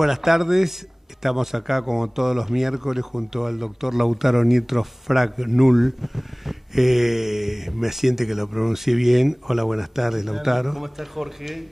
buenas tardes. Estamos acá como todos los miércoles junto al doctor Lautaro Nitro Fragnul. Eh, me siente que lo pronuncié bien. Hola, buenas tardes, Lautaro. ¿Cómo estás, Jorge?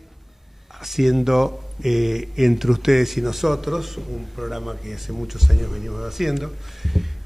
Haciendo eh, entre ustedes y nosotros, un programa que hace muchos años venimos haciendo.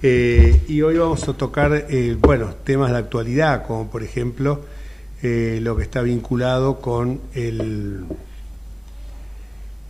Eh, y hoy vamos a tocar, bueno, temas de actualidad, como por ejemplo lo que está vinculado con el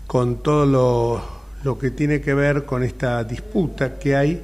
con todo lo, lo, que tiene que ver con esta disputa que hay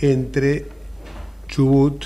entre Chubut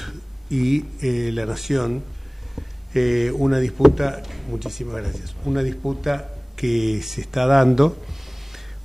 y eh, la nación, eh, una disputa, muchísimas gracias, una disputa que se está dando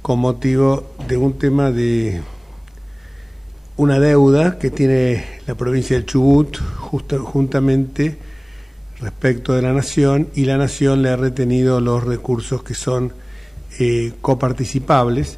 con motivo de un tema de una deuda que tiene la provincia del Chubut juntamente respecto de la nación y la nación le ha retenido los recursos que son eh, coparticipables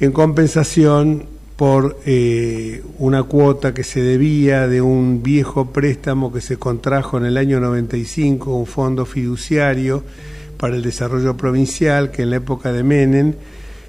en compensación por eh, una cuota que se debía de un viejo préstamo que se contrajo en el año 95, un fondo fiduciario para el desarrollo provincial que en la época de Menem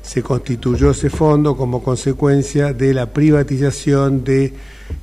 se constituyó ese fondo como consecuencia de la privatización de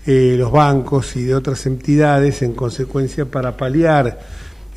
eh, los bancos y de otras entidades, en consecuencia para paliar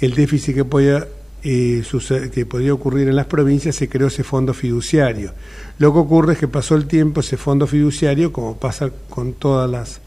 el déficit que podía que podía ocurrir en las provincias, se creó ese fondo fiduciario. Lo que ocurre es que pasó el tiempo, ese fondo fiduciario, como pasa con todas las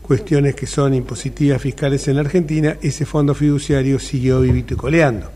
cuestiones que son impositivas fiscales en la Argentina, ese fondo fiduciario siguió vivito y coleando.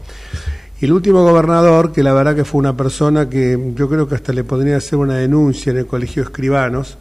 El último gobernador, que la verdad que fue una persona que yo creo que hasta le podría hacer una denuncia en el Colegio Escribanos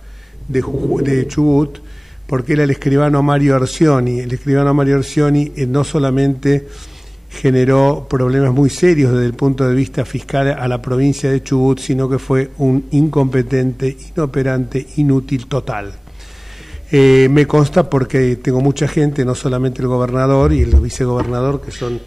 de, de Chubut, porque era el escribano Mario Arcioni. El escribano Mario Arcioni eh, no solamente generó problemas muy serios desde el punto de vista fiscal a la provincia de Chubut, sino que fue un incompetente, inoperante, inútil total. Eh, me consta porque tengo mucha gente, no solamente el gobernador y el vicegobernador, que son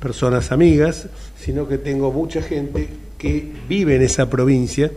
personas amigas, sino que tengo mucha gente que vive en esa provincia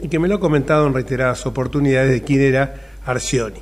y que me lo ha comentado en reiteradas oportunidades de quién era Arcioni.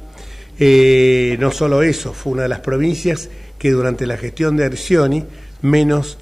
Eh, no solo eso, fue una de las provincias que durante la gestión de Arcioni menos,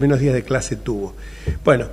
menos días de clase tuvo. Bueno,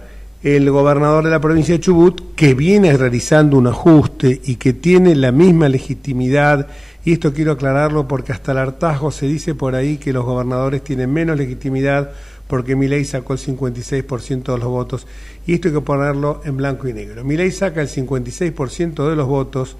el gobernador de la provincia de Chubut, que viene realizando un ajuste y que tiene la misma legitimidad, y esto quiero aclararlo porque hasta el hartazgo se dice por ahí que los gobernadores tienen menos legitimidad porque ley sacó el 56% de los votos, y esto hay que ponerlo en blanco y negro. ley saca el 56% de los votos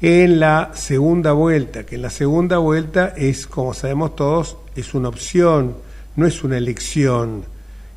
en la segunda vuelta, que en la segunda vuelta es, como sabemos todos, es una opción, no es una elección,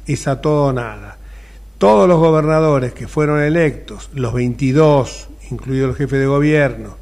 es a todo o nada. Todos los gobernadores que fueron electos, los 22, incluido el jefe de gobierno,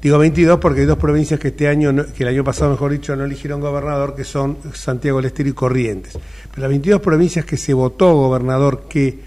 digo 22 porque hay dos provincias que este año, que el año pasado, mejor dicho, no eligieron gobernador, que son Santiago del Estero y Corrientes. Pero las 22 provincias que se votó gobernador, que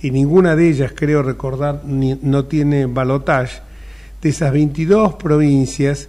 en ninguna de ellas, creo recordar, no tiene balotaje, de esas 22 provincias,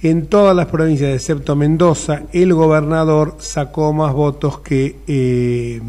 en todas las provincias excepto Mendoza, el gobernador sacó más votos que eh,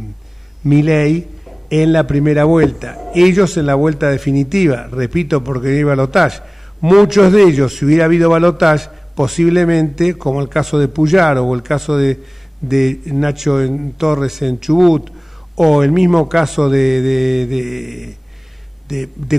Milei en la primera vuelta. Ellos en la vuelta definitiva, repito porque no hay balotaje. Muchos de ellos, si hubiera habido balotaje, posiblemente, como el caso de Puyaro o el caso de, de Nacho en Torres en Chubut, o el mismo caso de de,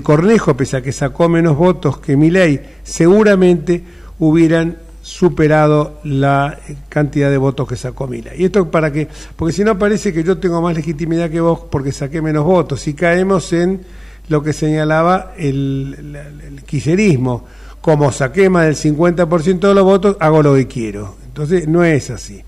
Cornejo, pese a que sacó menos votos que Milei, seguramente hubieran superado la cantidad de votos que sacó Milei. Y esto para que, porque si no parece que yo tengo más legitimidad que vos porque saqué menos votos. Si caemos en lo que señalaba el, el, como saqué más del 50% de los votos, hago lo que quiero. Entonces no es así.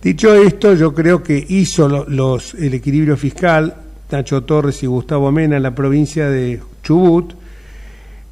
Dicho esto, yo creo que hizo los, el equilibrio fiscal, Nacho Torres y Gustavo Mena en la provincia de Chubut,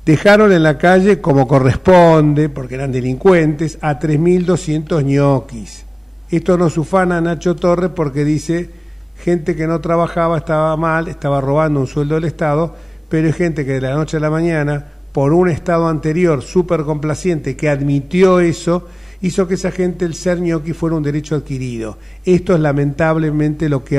dejaron en la calle, como corresponde, porque eran delincuentes, a 3.200 ñoquis. Esto no ufana a Nacho Torres porque dice gente que no trabajaba estaba mal, estaba robando un sueldo del Estado, pero es gente que de la noche a la mañana, por un Estado anterior súper complaciente que admitió eso, hizo que esa gente, el ser ñoqui, fuera un derecho adquirido. Esto es lamentablemente lo que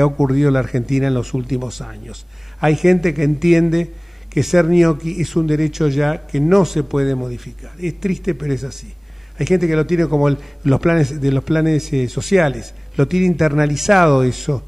ha ocurrido en la Argentina en los últimos años. Hay gente que entiende que ser ñoqui es un derecho ya que no se puede modificar. Es triste, pero es así. hay gente que lo tiene como los planes de los planes eh, sociales, lo tiene internalizado eso.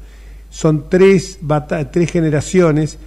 Son tres, tres generaciones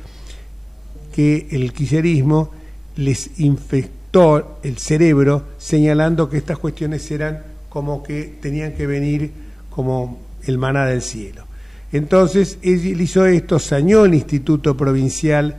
que el kirchnerismo les infectó el cerebro señalando que estas cuestiones eran como que tenían que venir como el maná del cielo. Entonces, él hizo esto, sañó el Instituto Provincial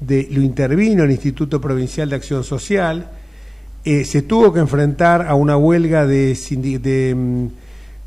de, lo intervino el Instituto Provincial de Acción Social, eh, se tuvo que enfrentar a una huelga de, mm,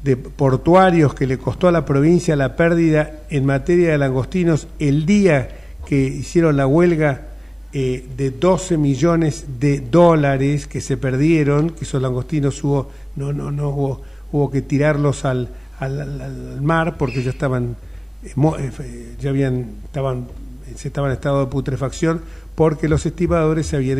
de, portuarios que le costó a la provincia la pérdida en materia de langostinos el día que hicieron la huelga eh, de 12 millones de dólares que se perdieron, que esos langostinos hubo, no, no, no hubo, hubo que tirarlos al, al, mar porque ya estaban, eh, ya habían, estaban, se estaban en estado de putrefacción porque los estimadores se habían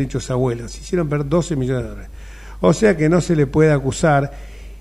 hecho huelga. Se hicieron perder 12 millones de dólares. O sea que no se le puede acusar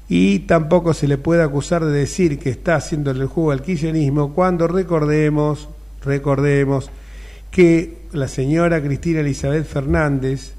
y tampoco se le puede acusar de decir que está haciendo el juego al kirchnerismo cuando recordemos, recordemos que la señora Cristina Elizabeth Fernández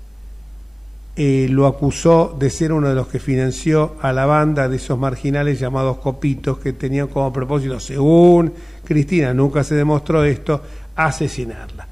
eh, lo acusó de ser uno de los que financió a la banda de esos marginales llamados copitos que tenían como propósito, según Cristina, nunca se demostró esto, asesinarla.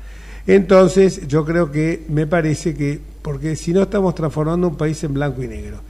Entonces, yo creo que me parece que, porque si no estamos transformando un país en blanco y negro.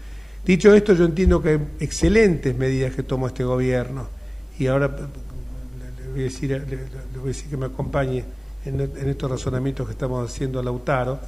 Dicho esto, yo entiendo que hay excelentes medidas que tomó este gobierno, y ahora le voy a decir, le, voy a decir que me acompañe en, estos razonamientos que estamos haciendo a Lautaro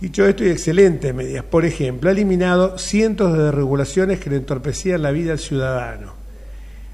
Dicho esto, hay excelentes medidas. Por ejemplo, ha eliminado cientos de regulaciones que le entorpecían la vida al ciudadano.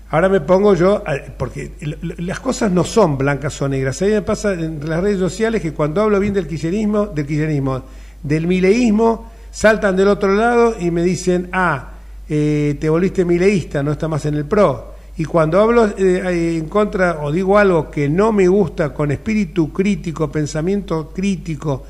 Ahora me pongo yo, porque las cosas no son blancas o negras. A mí me pasa en las redes sociales que cuando hablo bien del kirchnerismo, del kirchnerismo, del mileísmo, saltan del otro lado y me dicen, ah, eh, te volviste mileísta, no está más en el PRO. Y cuando hablo eh, en contra o digo algo que no me gusta con espíritu crítico, pensamiento crítico,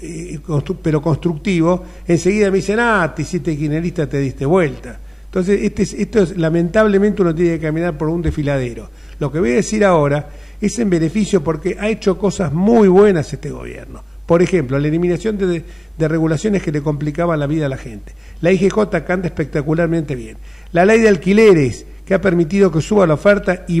eh, pero constructivo, enseguida me dicen, ah, te hiciste kirchnerista, te diste vuelta. Entonces, este esto es, lamentablemente uno tiene que caminar por un desfiladero. Lo que voy a decir ahora es en beneficio porque ha hecho cosas muy buenas este gobierno. Por ejemplo, la eliminación de, de regulaciones que le complicaban la vida a la gente. La IGJ canta espectacularmente bien. La ley de alquileres, que ha permitido que suba la oferta y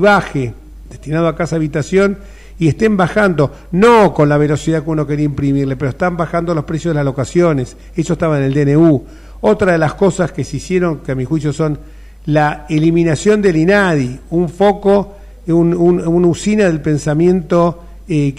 baje, destinado a casa habitación, y estén bajando, no con la velocidad que uno quería imprimirle, pero están bajando los precios de las locaciones, eso estaba en el DNU. Otra de las cosas que se hicieron, que a mi juicio son la eliminación del INADI, un foco, una usina del pensamiento eh,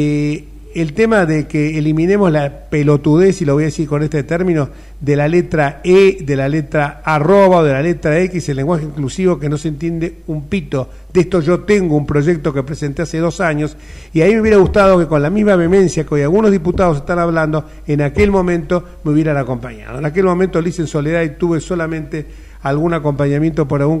el tema de que eliminemos la pelotudez, y lo voy a decir con este término, de la letra E, de la letra arroba o de la letra X, el lenguaje inclusivo que no se entiende un pito. De esto yo tengo un proyecto que presenté hace dos años y ahí me hubiera gustado que con la misma vehemencia que hoy algunos diputados están hablando, en aquel momento me hubieran acompañado. En aquel momento lo hice en soledad y tuve solamente algún acompañamiento por algún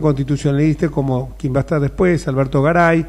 constitucionalista como quien va a estar después, Alberto Garay,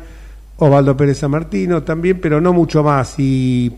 Osvaldo Pérez San Martino también, pero no mucho más, y,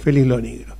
Félix Lonigro.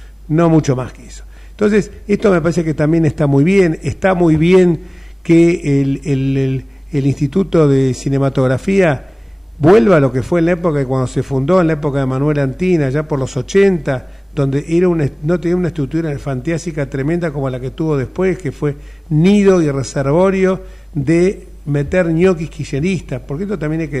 No mucho más que eso. Entonces, esto me parece que también está muy bien. Está muy bien que el, Instituto de Cinematografía vuelva a lo que fue en la época cuando se fundó, en la época de Manuel Antina, ya por los 80, donde era una, no tenía una estructura fantástica tremenda como la que tuvo después, que fue nido y reservorio de meter ñoquis kirchneristas, porque esto también hay que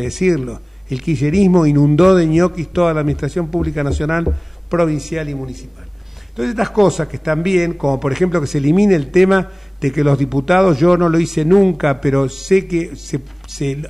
decirlo el kirchnerismo inundó de ñoquis toda la administración pública nacional, provincial y municipal. Entonces estas cosas que están bien, como por ejemplo que se elimine el tema de que los diputados, yo no lo hice nunca, pero sé que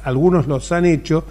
algunos los han hecho,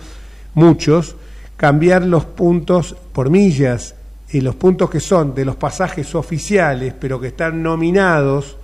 muchos, cambiar los puntos por millas, y los puntos que son de los pasajes oficiales, pero que están nominados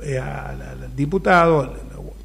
eh, al diputado,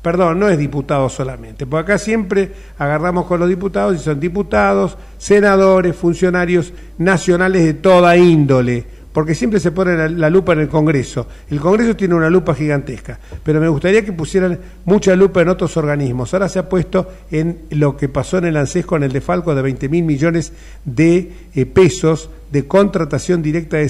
perdón, no es diputado solamente, porque acá siempre agarramos con los diputados y son diputados, senadores, funcionarios nacionales de toda índole, porque siempre se pone la, lupa en el Congreso. El Congreso tiene una lupa gigantesca, pero me gustaría que pusieran mucha lupa en otros organismos. Ahora se ha puesto en lo que pasó en el ANSES con el defalco de 20 mil millones de eh, pesos de contratación directa de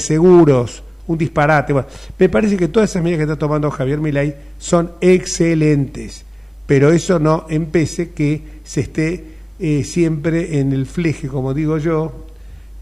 seguros un disparate. Bueno, me parece que todas esas medidas que está tomando Javier Milei son excelentes, pero eso no empece que se esté eh, siempre en el fleje, como digo yo,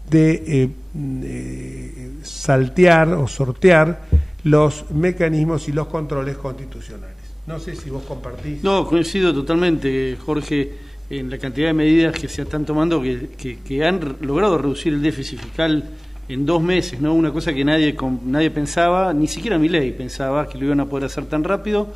de eh, saltear o sortear los mecanismos y los controles constitucionales. No sé si vos compartís. No, coincido totalmente, Jorge, en la cantidad de medidas que se están tomando que, que, han logrado reducir el déficit fiscal en dos meses, ¿no? Una cosa que nadie, nadie pensaba, ni siquiera mi ley pensaba que lo iban a poder hacer tan rápido.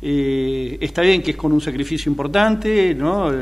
Eh, está bien que es con un sacrificio importante, ¿no?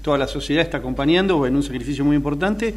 toda la sociedad está acompañando en un sacrificio muy importante,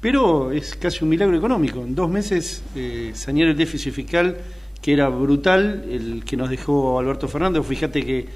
pero es casi un milagro económico. En dos meses eh, sanear el déficit fiscal, que era brutal, el que nos dejó Alberto Fernández. Fíjate que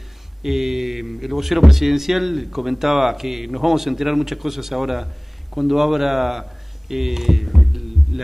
eh, el vocero presidencial comentaba que nos vamos a enterar muchas cosas ahora cuando abra eh,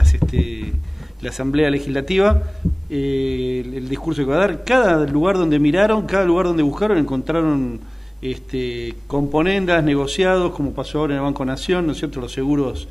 este, la Asamblea Legislativa, el, el, discurso que va a dar. Cada lugar donde miraron, cada lugar donde buscaron, encontraron este, componendas, negociados, como pasó ahora en el Banco Nación, ¿no es cierto?, los seguros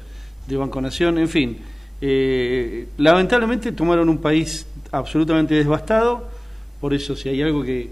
de Banco Nación, en fin. Eh, lamentablemente tomaron un país absolutamente devastado, por eso si hay algo que,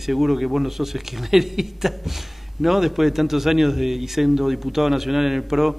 seguro que vos no sos esquimerista, ¿no? después de tantos años de, y siendo diputado nacional en el PRO,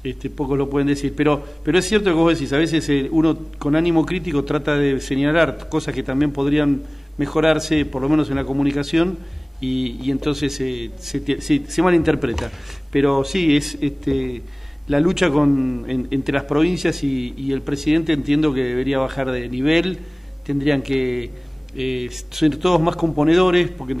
este, pocos lo pueden decir, pero, pero es cierto que vos decís, a veces eh, uno con ánimo crítico trata de señalar cosas que también podrían mejorarse, por lo menos en la comunicación, y, y entonces se, se, se, malinterpreta. Pero sí, es... Este, la lucha con, entre las provincias y, el presidente entiendo que debería bajar de nivel, tendrían que eh, ser todos más componedores, porque en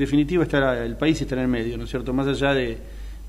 definitiva está el país está en el medio, ¿no es cierto? Más allá de,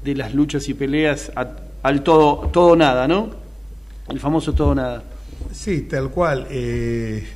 las luchas y peleas al todo, todo nada, ¿no? El famoso todo nada. Sí, tal cual. Eh,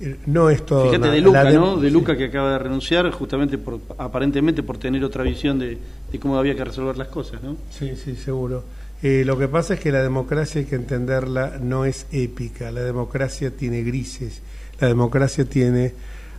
eh, no es todo Fíjate de Luca, ¿no? De Luca que acaba de renunciar justamente por aparentemente por tener otra visión de, de cómo había que resolver las cosas, ¿no? Sí, sí, seguro. Eh, lo que pasa es que la democracia hay que entenderla, no es épica, la democracia tiene grises, la democracia tiene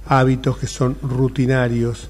hábitos que son rutinarios,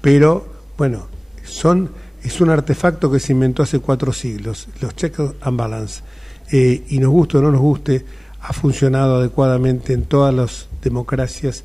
pero bueno, son, es un artefacto que se inventó hace cuatro siglos, los checks and balance, eh, y nos guste o no nos guste, ha funcionado adecuadamente en todas las democracias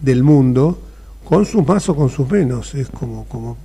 del mundo, con sus más o con sus menos, es como, como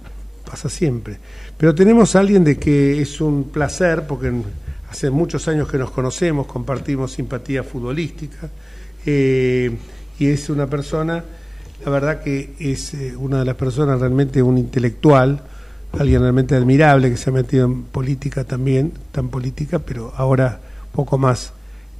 pasa siempre. Pero tenemos a alguien de que es un placer, porque hace muchos años que nos conocemos, compartimos simpatía futbolística, eh, y es una persona, la verdad que es eh, una de las personas realmente un intelectual, alguien realmente admirable que se ha metido en política también, tan política, pero ahora poco más,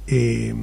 eh,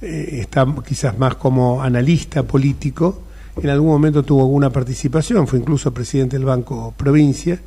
está quizás más como analista político. En algún momento tuvo alguna participación, fue incluso presidente del Banco Provincia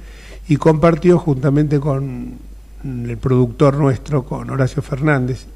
y compartió juntamente con el productor nuestro, con Horacio Fernández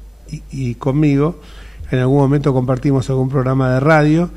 y, conmigo, en algún momento compartimos algún programa de radio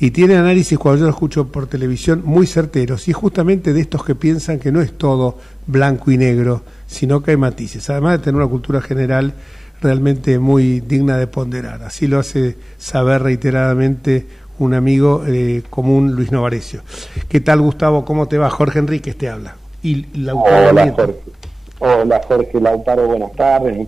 y tiene análisis cuando yo lo escucho por televisión muy certeros y justamente de estos que piensan que no es todo blanco y negro, sino que hay matices, además de tener una cultura general realmente muy digna de ponderar. Así lo hace saber reiteradamente un amigo eh, común, Luis Novarecio. ¿Qué tal, Gustavo? ¿Cómo te va? Jorge Enríquez te habla. Y Lautaro Hola, Jorge. Hola, Jorge Lautaro, buenas tardes.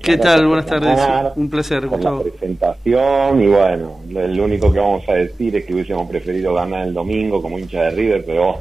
¿Qué tal? Buenas tardes. Un placer, Gustavo. La presentación y bueno, lo único que vamos a decir es que hubiésemos preferido ganar el domingo como hincha de River, pero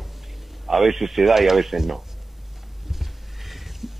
a veces se da y a veces no.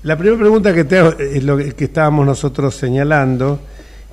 La primera pregunta que te hago es lo que estábamos nosotros señalando,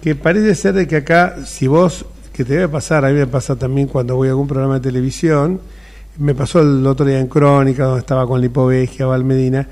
que parece ser de que acá, si vos que te debe pasar, a mí me pasa también cuando voy a algún programa de televisión, me pasó el otro día en Crónica, donde estaba con Lipovegia, Valmedina,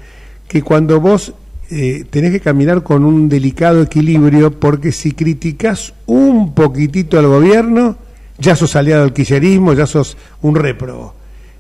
que cuando vos eh, tenés que caminar con un delicado equilibrio, porque si criticas un poquitito al gobierno, ya sos aliado del quillerismo, ya sos un reprobo,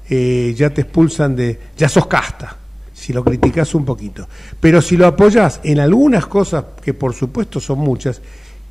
eh, ya te expulsan de, ya sos casta, si lo criticas un poquito. Pero si lo apoyas en algunas cosas, que por supuesto son muchas,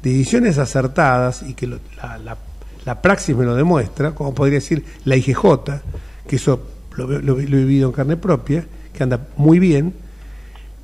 decisiones acertadas y que la, la, praxis me lo demuestra, como podría decir la IGJ, que eso lo, lo, he vivido en carne propia, que anda muy bien,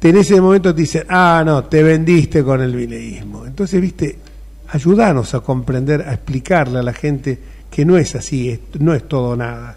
en ese momento te dicen, ah, no, te vendiste con el vileísmo. Entonces, viste, ayúdanos a comprender, a explicarle a la gente que no es así, no es todo nada.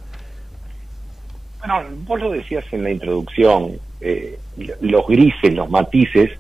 Bueno, vos lo decías en la introducción, eh, los grises, los matices,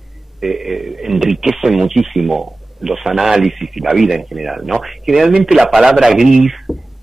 eh, eh, enriquecen muchísimo los análisis y la vida en general, ¿no? Generalmente la palabra gris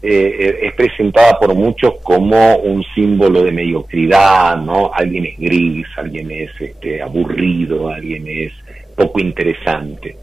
eh, es presentada por muchos como un símbolo de mediocridad, ¿no? Alguien es gris, alguien es este, aburrido, alguien es poco interesante.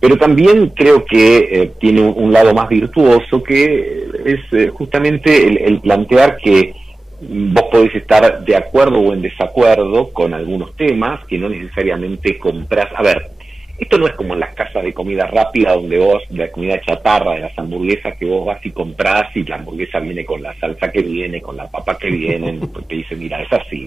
pero también creo que eh, tiene un, lado más virtuoso que es eh, justamente el, plantear que vos podés estar de acuerdo o en desacuerdo con algunos temas que no necesariamente compras. A ver, esto no es como en las casas de comida rápida donde vos, de la comida chatarra, de las hamburguesas que vos vas y compras y la hamburguesa viene con la salsa que viene, con la papa que viene, porque te dice, mira, es así,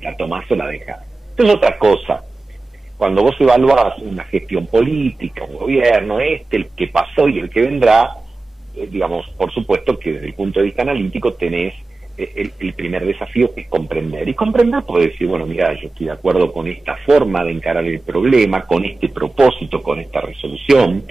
la tomás o la dejas. Esto es otra cosa cuando vos evaluás una gestión política, un gobierno, este, el que pasó y el que vendrá, eh, digamos, por supuesto que desde el punto de vista analítico tenés eh, el, primer desafío es comprender. Y comprender puede decir, bueno, mira, yo estoy de acuerdo con esta forma de encarar el problema, con este propósito, con esta resolución.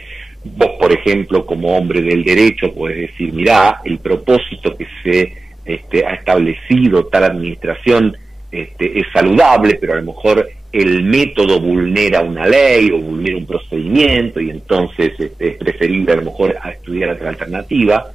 Vos, por ejemplo, como hombre del derecho, puedes decir, mira, el propósito que se este, ha establecido tal administración este, es saludable, pero a lo mejor el método vulnera una ley o vulnera un procedimiento y entonces este, es preferible a lo mejor estudiar otra alternativa.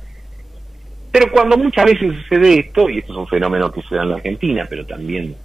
Pero cuando muchas veces sucede esto, y esto es un fenómeno que se en la Argentina, pero también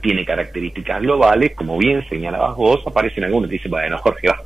tiene características globales, como bien señalabas vos, aparecen algunos que dicen, bueno, Jorge, va,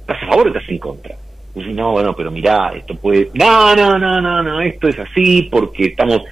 ¿estás a favor o estás en contra? Y no, bueno, pero mirá, esto puede... No, no, no, no, no, esto es así porque estamos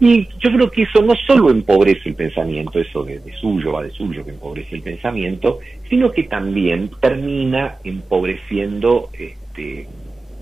y yo creo que eso no solo empobrece el pensamiento, eso de, suyo va de suyo que empobrece el pensamiento, sino que también termina empobreciendo este,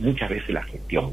muchas veces la gestión.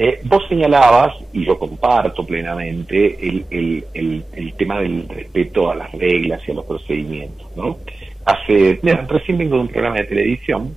Eh, vos señalabas, y yo comparto plenamente, el, el, el, tema del respeto a las reglas y a los procedimientos. ¿no? Hace, recién vengo de un programa de televisión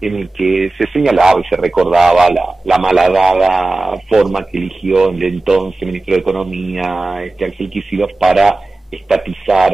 en el que se señalaba y se recordaba la, la malhadada forma que eligió el entonces ministro de Economía, este Ángel para estatizar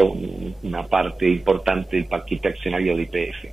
una parte importante del paquete accionario de IPF.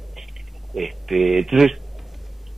Este, entonces,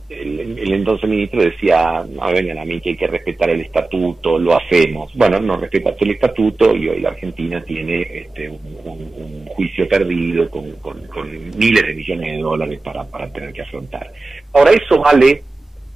el, entonces ministro decía, no vengan a mí que hay que respetar el estatuto, lo hacemos. Bueno, no respetaste el estatuto y hoy la Argentina tiene este, un, juicio perdido con, miles de millones de dólares para, para tener que afrontar. Ahora, eso vale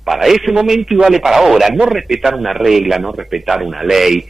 para ese momento y vale para ahora. No respetar una regla, no respetar una ley,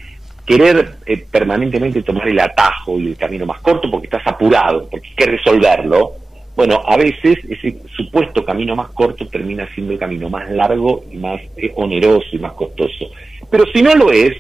querer eh, permanentemente tomar el atajo y el camino más corto porque estás apurado, porque hay que resolverlo bueno, a veces ese supuesto camino más corto termina siendo el camino más largo y más eh, oneroso y más costoso. Pero si no lo es,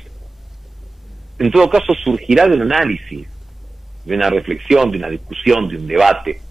en todo caso surgirá de un análisis, de una reflexión, de una discusión, de un debate.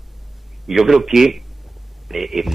Y yo creo que eh,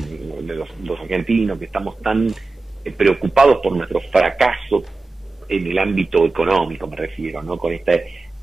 los, argentinos que estamos tan eh, preocupados por nuestro fracaso en el ámbito económico, me refiero, ¿no? Con esta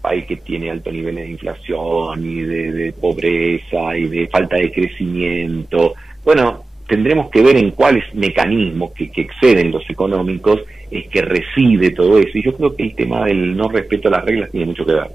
país que tiene alto nivel de inflación y de, pobreza y de falta de crecimiento. Bueno, tendremos que ver en cuáles mecanismos que, exceden los económicos es que reside todo eso. Y yo creo que el tema del no respeto a las reglas tiene mucho que ver.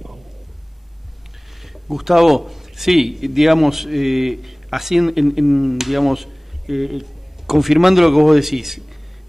Gustavo, sí, digamos, eh, así en, digamos, eh, confirmando lo que vos decís,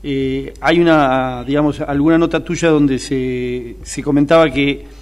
eh, hay una, digamos, alguna nota tuya donde se, se comentaba que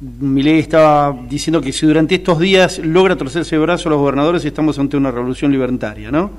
Milei estaba diciendo que si durante estos días logra torcerse el brazo a los gobernadores estamos ante una revolución libertaria, ¿no?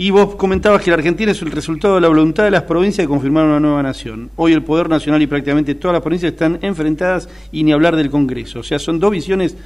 Y vos comentabas que la Argentina es el resultado de la voluntad de las provincias de confirmar una nueva nación. Hoy el poder nacional y prácticamente todas las provincias están enfrentadas y ni hablar del Congreso. O sea, son dos visiones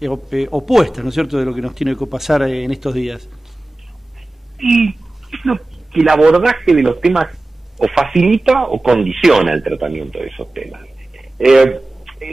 eh, eh, opuestas, ¿no es cierto?, de lo que nos tiene que pasar eh, en estos días. Y que el abordaje de los temas o facilita o condiciona el tratamiento de esos temas.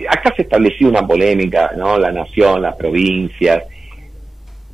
Acá se estableció una polémica, ¿no? La nación, las provincias.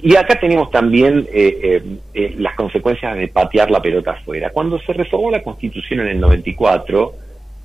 Y acá tenemos también eh, eh, las consecuencias de patear la pelota afuera. Cuando se reformó la Constitución en el 94,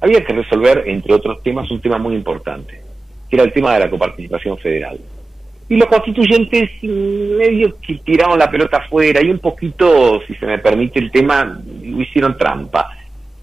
había que resolver, entre otros temas, un tema muy importante, que era el tema de la coparticipación federal. Y los constituyentes medio que tiraron la pelota afuera y un poquito, si se me permite el tema, hicieron trampa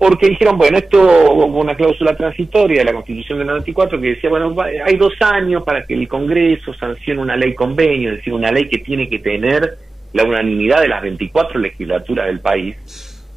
porque dijeron, bueno, esto hubo una cláusula transitoria de la Constitución del 94 que decía, bueno, hay dos años para que el Congreso sancione una ley convenio, es decir, una ley que tiene que tener la unanimidad de las 24 legislaturas del país,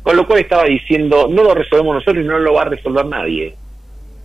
con lo cual estaba diciendo, no lo resolvemos nosotros y no lo va a resolver nadie,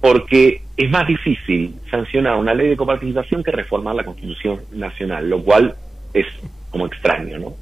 porque es más difícil sancionar una ley de coparticipación que reformar la Constitución Nacional, lo cual es como extraño, ¿no?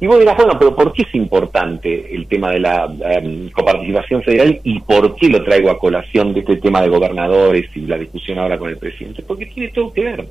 Y vos dirás, bueno, pero ¿por qué es importante el tema de la em, coparticipación federal y por qué lo traigo a colación de este tema de gobernadores y la discusión ahora con el presidente? Porque tiene todo que ver.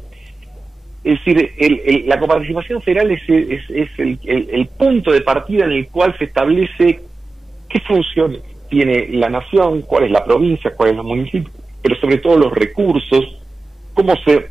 Es decir, la coparticipación federal es, es, el, punto de partida en el cual se establece qué funciones tiene la nación, cuál es la provincia, cuál es el municipio, pero sobre todo los recursos, cómo se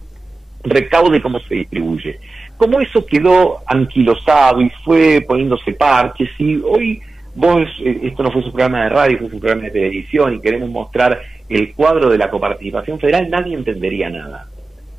recaude, cómo se distribuye. Como eso quedó anquilosado y fue poniéndose parches, y hoy vos, eh, esto no fue su programa de radio, fue su programa de televisión, y queremos mostrar el cuadro de la coparticipación federal, nadie entendería nada.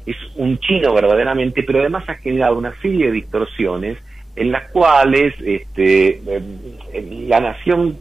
Es un chino verdaderamente, pero además ha generado una serie de distorsiones en las cuales este, em, la nación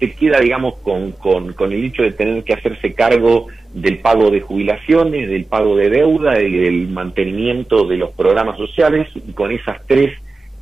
se queda, digamos, con, con, con, el hecho de tener que hacerse cargo del pago de jubilaciones, del pago de deuda y del mantenimiento de los programas sociales, y con esas tres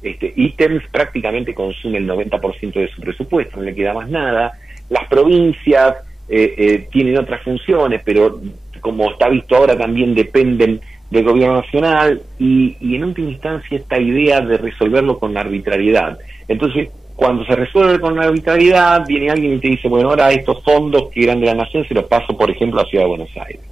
este, ítems prácticamente consume el 90% de su presupuesto, no le queda más nada. Las provincias eh, eh, tienen otras funciones, pero como está visto ahora también dependen del gobierno nacional y, y en última instancia esta idea de resolverlo con arbitrariedad. Entonces, cuando se resuelve con arbitrariedad, viene alguien y te dice, bueno, ahora estos fondos que eran de la nación se los paso, por ejemplo, a Ciudad de Buenos Aires.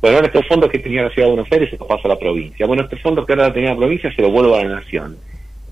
Bueno, ahora estos fondos que tenía la Ciudad de Buenos Aires se los paso a la provincia. Bueno, estos fondos que ahora tenía la provincia se los vuelvo a la nación.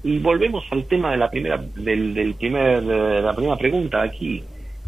Y volvemos al tema de la primera, del, del primer, de la primera pregunta aquí,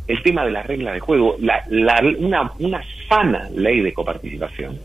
el tema de la regla de juego, la, la, una, una sana ley de coparticipación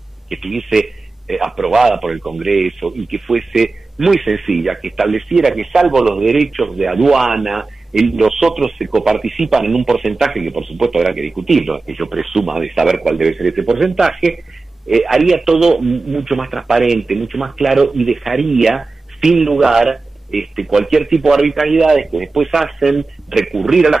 que estuviese eh, aprobada por el Congreso y que fuese muy sencilla, que estableciera que salvo los derechos de aduana, los otros se coparticipan en un porcentaje que por supuesto habrá que discutirlo, que yo presuma de saber cuál debe ser ese porcentaje, eh, haría todo mucho más transparente, mucho más claro y dejaría sin lugar este, cualquier tipo de arbitrariedades que después hacen recurrir a la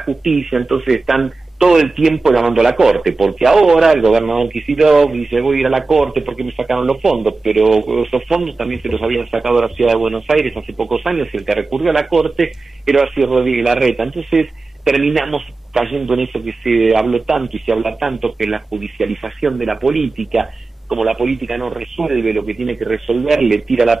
justicia, entonces están todo el tiempo llamando a la corte, porque ahora el gobernador Kicillof dice voy a ir a la corte porque me sacaron los fondos, pero esos fondos también se los habían sacado la ciudad de Buenos Aires hace pocos años y el que recurrió a la corte era así Rodríguez Larreta. Entonces terminamos cayendo en eso que se habló tanto y se habla tanto, que es la judicialización de la política, como la política no resuelve lo que tiene que resolver, le tira la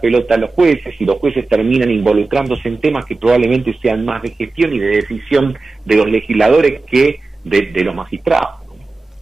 pelota a los jueces y los jueces terminan involucrándose en temas que probablemente sean más de gestión y de decisión de los legisladores que de, los magistrados.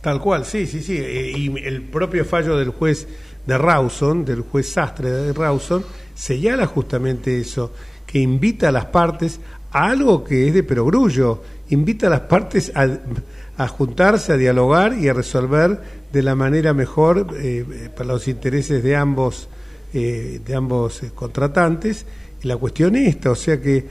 Tal cual, sí, sí, sí. Eh, y el propio fallo del juez de Rawson, del juez Sastre de Rawson, señala justamente eso, que invita a las partes a algo que es de perogrullo, invita a las partes a, juntarse, a dialogar y a resolver de la manera mejor eh, para los intereses de ambos, eh, de ambos contratantes la cuestión esta, o sea que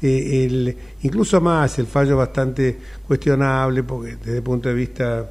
eh, el, incluso más el fallo bastante cuestionable, porque desde el punto de vista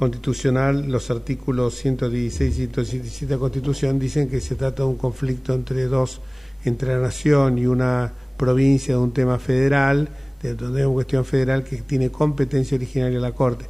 constitucional, los artículos 116 y 117 de la Constitución dicen que se trata de un conflicto entre dos, entre la nación y una provincia de un tema federal, de donde es una cuestión federal que tiene competencia originaria la Corte.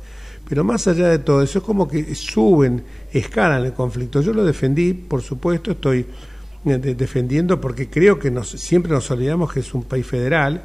Pero más allá de todo eso, es como que suben, escalan el conflicto. Yo lo defendí, por supuesto, estoy defendiendo porque creo que nos, siempre nos olvidamos que es un país federal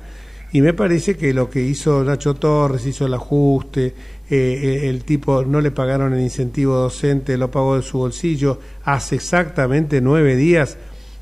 y me parece que lo que hizo Nacho Torres, hizo el ajuste, eh, eh, el tipo no le pagaron el incentivo docente, lo pagó de su bolsillo, hace exactamente nueve días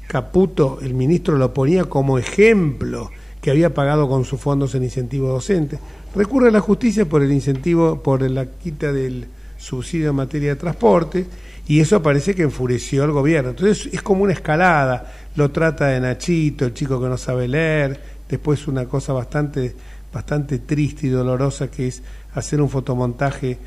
Caputo, el ministro lo ponía como ejemplo que había pagado con sus fondos el incentivo docente. Recurre a la justicia por el incentivo, por la quita del subsidio en materia de transporte y eso parece que enfureció al gobierno. Entonces es como una escalada, lo trata de Nachito, el chico que no sabe leer, después una cosa bastante, bastante triste y dolorosa que es hacer un fotomontaje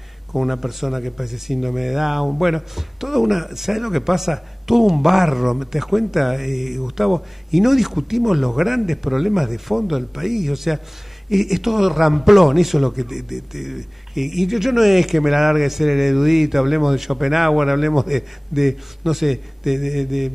con una persona que parece síndrome de Down. Bueno, toda una, ¿sabes lo que pasa? Todo un barro, ¿te das cuenta, eh, Gustavo? Y no discutimos los grandes problemas de fondo del país, o sea, es, todo ramplón, eso es lo que te, y, yo, no es que me la largue ser el erudito, hablemos de Schopenhauer, hablemos de, de no sé, de,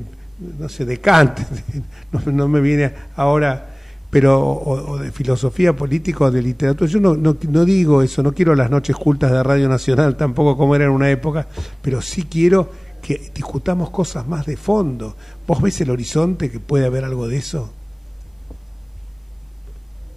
no sé, de Kant, no, me viene ahora, pero o, de filosofía política o de literatura. Yo no, no, no digo eso, no quiero las noches cultas de Radio Nacional tampoco como era en una época, pero sí quiero que discutamos cosas más de fondo. ¿Vos ves el horizonte que puede haber algo de eso?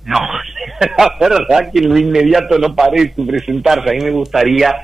No, la verdad que en lo inmediato no parece presentarse. A mí me gustaría.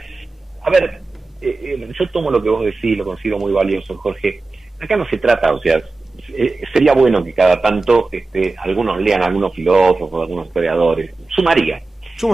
A ver, eh, eh, yo tomo lo que vos decís, lo considero muy valioso, Jorge. Acá no se trata, o sea, eh, sería bueno que cada tanto este, algunos lean, algunos filósofos, algunos historiadores. Sumaría.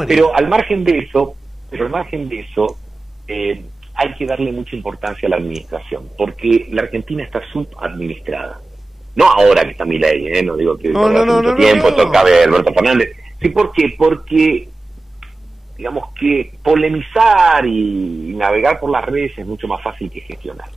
Pero al margen de eso, pero al margen de eso, hay que darle mucha importancia a la administración, porque la Argentina está subadministrada. No ahora que está mi ley, ¿eh? no digo que no, no, no, mucho tiempo toca ver Alberto Fernández. Sí, ¿por qué? Porque, digamos que polemizar y navegar por las redes es mucho más fácil que gestionar.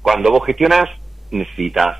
Cuando vos gestionas, necesitas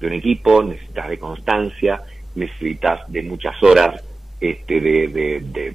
de un equipo, necesitas de constancia, necesitas de muchas horas este, de, de,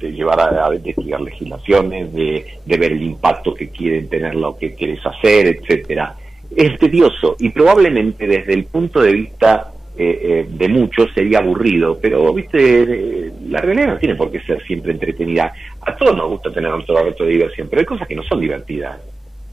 de, llevar a, a, investigar legislaciones, de, de ver el impacto que quieren tener lo que quieres hacer, etcétera. Es tedioso y probablemente desde el punto de vista eh, eh, de muchos sería aburrido, pero viste, la realidad no tiene por qué ser siempre entretenida. A todos nos gusta tener otro reto de diversión, pero hay cosas que no son divertidas.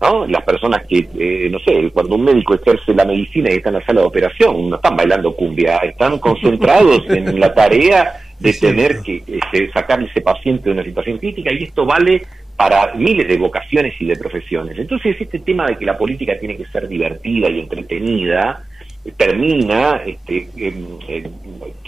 ¿no? Las personas que, eh, no sé, cuando un médico ejerce la medicina y está en la sala de operación, no están bailando cumbia, están concentrados en la tarea de tener que este, sacar ese paciente de una situación crítica y esto vale para miles de vocaciones y de profesiones. Entonces este tema de que la política tiene que ser divertida y entretenida termina este, eh,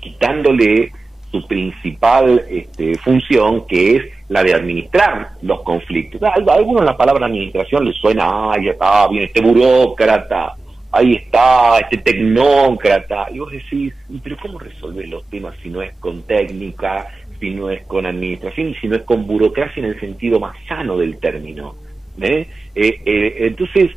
quitándole su principal este, función, que es la de administrar los conflictos. A algunos la palabra administración les suena, ya está, viene este burócrata, ahí está, este tecnócrata, y vos decís, pero ¿cómo resolver los temas si no es con técnica, si no es con administración y si no es con burocracia en el sentido más sano del término? ¿eh? Eh, eh, entonces,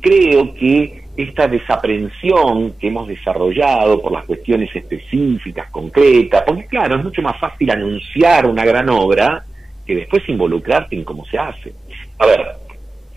creo que esta desaprensión que hemos desarrollado por las cuestiones específicas, concretas, porque claro, es mucho más fácil anunciar una gran obra que después involucrarte en cómo se hace. A ver,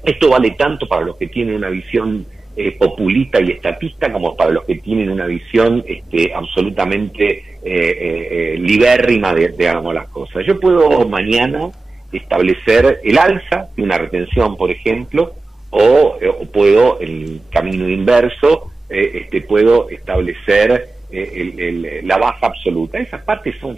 esto vale tanto para los que tienen una visión eh, populista y estatista como para los que tienen una visión este, absolutamente eh, eh, libérrima de, de las cosas. Yo puedo mañana establecer el alza de una retención, por ejemplo, o, o puedo, el camino inverso, este, puedo establecer el, el, la baja absoluta. Esas partes son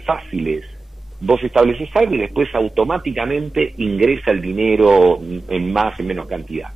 fáciles. Vos estableces algo y después automáticamente ingresa el dinero en más, en menos cantidad.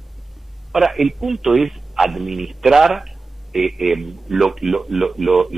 Ahora, el punto es administrar eh, eh, lo, lo, lo,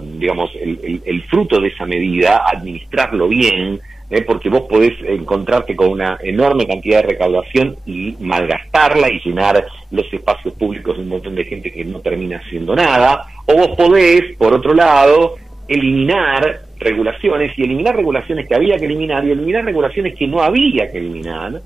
digamos, el, el, fruto de esa medida, administrarlo bien, eh, porque vos podés encontrarte con una enorme cantidad de recaudación y malgastarla y llenar los espacios públicos de un montón de gente que no termina haciendo nada, o vos podés, por otro lado, eliminar regulaciones y eliminar regulaciones que había que eliminar y eliminar regulaciones que no había que eliminar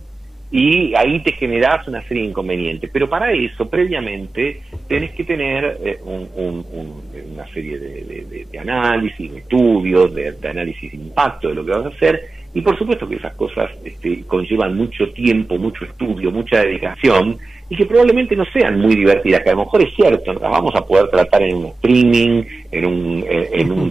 y ahí te generas una serie de inconvenientes. Pero para eso, previamente, tenés que tener eh, un, un, una serie de, de, de, análisis, de estudios, de, análisis de impacto de lo que vas a hacer, y por supuesto que esas cosas este, conllevan mucho tiempo, mucho estudio, mucha dedicación, y que probablemente no sean muy divertidas, que a lo mejor es cierto, las vamos a poder tratar en un streaming, en un, en un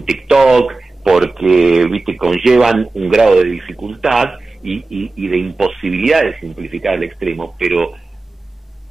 TikTok, porque, viste, conllevan un grado de dificultad, y, y, de imposibilidad de simplificar al extremo, pero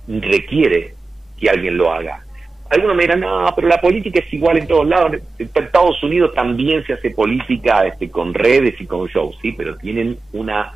requiere que alguien lo haga. Algunos me dirán, no, pero la política es igual en todos lados. Estados Unidos también se hace política este, con redes y con shows, sí, pero tienen una,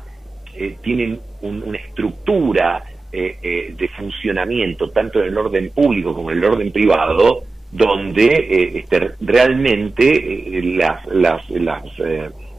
eh, tienen una estructura eh, eh, de funcionamiento, tanto en el orden público como en el orden privado, donde eh, este, realmente eh, las, las, las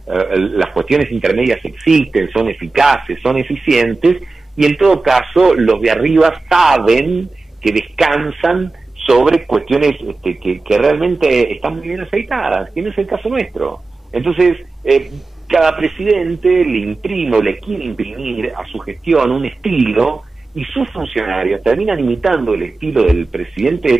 las cuestiones intermedias existen, son eficaces, son eficientes, y en todo caso los de arriba saben que descansan sobre cuestiones este, que, que, realmente están muy bien aceitadas, que no es el caso nuestro. Entonces, eh, cada presidente le imprime o le quiere imprimir a su gestión un estilo y sus funcionarios terminan imitando el estilo del presidente de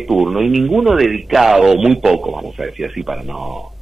turno y ninguno dedicado, muy poco, vamos a decir así para no,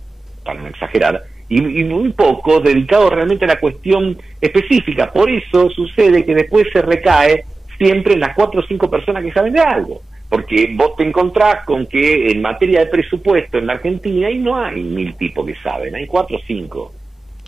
para no exagerar, y, y, muy poco dedicado realmente a la cuestión específica. Por eso sucede que después se recae siempre en las cuatro o cinco personas que saben de algo. Porque vos te encontrás con que en materia de presupuesto en la Argentina ahí no hay mil tipos que saben, hay cuatro o cinco.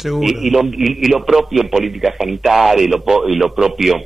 Y, y, lo, y, lo, propio en política sanitaria, y lo, y lo propio,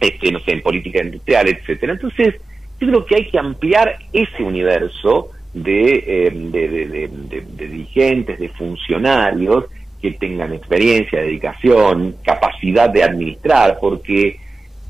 este, no sé, en política industrial, etcétera. Entonces, yo creo que hay que ampliar ese universo eh, de, de, de, dirigentes, de funcionarios que tengan experiencia, dedicación, capacidad de administrar, porque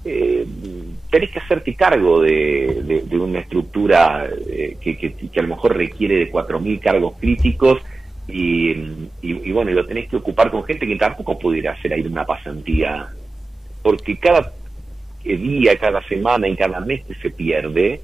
eh, tenés que hacerte cargo de, una estructura eh, que, que, que, a lo mejor requiere de 4.000 cargos críticos y, y, bueno, y lo tenés que ocupar con gente que tampoco pudiera hacer ahí una pasantía, porque cada día, cada semana y cada mes se pierde,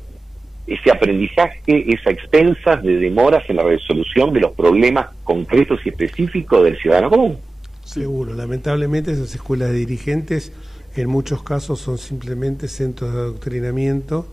ese aprendizaje es a expensas de demoras en la resolución de los problemas concretos y específicos del ciudadano común. Seguro, lamentablemente esas escuelas de dirigentes en muchos casos son simplemente centros de adoctrinamiento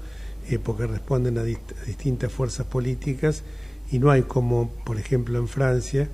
eh, porque responden a, distintas fuerzas políticas y no hay como, por ejemplo, en Francia,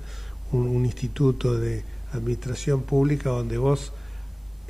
un, instituto de administración pública donde vos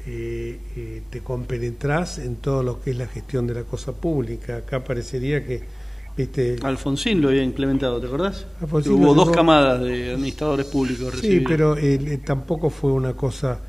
eh, eh, te compenetrás en todo lo que es la gestión de la cosa pública. Acá parecería que... Viste, Alfonsín lo había implementado, ¿te acordás? Hubo dos camadas de administradores públicos. Sí, pero tampoco fue una cosa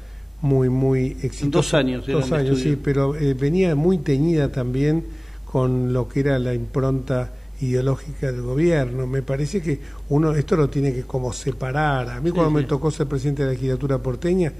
muy, muy exitosa. Dos años. Dos años, sí, pero venía muy teñida también con lo que era la impronta ideológica del gobierno. Me parece que uno esto lo tiene que como separar. A mí cuando me tocó ser presidente de la legislatura porteña,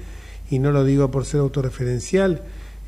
y no lo digo por ser autorreferencial,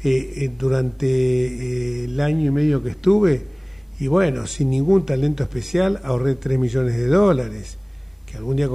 eh, eh, durante eh, el año y medio que estuve, y bueno, sin ningún talento especial, ahorré 3 millones de dólares, que algún día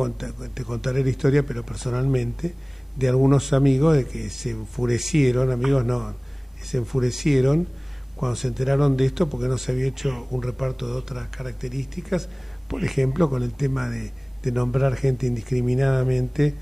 te contaré la historia, pero personalmente, de algunos amigos de que se enfurecieron, amigos no, se enfurecieron cuando se enteraron de esto porque no se había hecho un reparto de otras características, por ejemplo, con el tema de, nombrar gente indiscriminadamente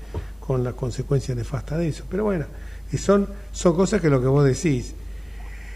con las consecuencias nefastas de eso. Pero bueno, y son, son cosas que lo que vos decís.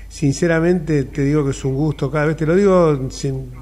Sinceramente te digo que es un gusto, cada vez te lo digo,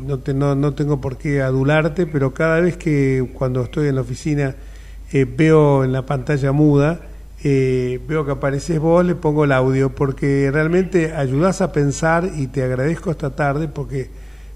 no, no, no tengo por qué adularte, pero cada vez que cuando estoy en la oficina eh, veo en la pantalla muda, eh, veo que apareces vos, le pongo el audio, porque realmente ayudás a pensar y te agradezco esta tarde porque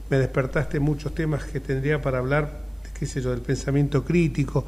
me despertaste muchos temas que tendría para hablar, qué sé yo, del pensamiento crítico,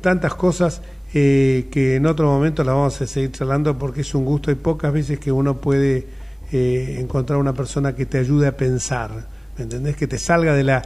tantas cosas eh, que en otro momento las vamos a seguir charlando porque es un gusto y pocas veces que uno puede eh, encontrar una persona que te ayude a pensar, ¿me entendés? Que te salga de la,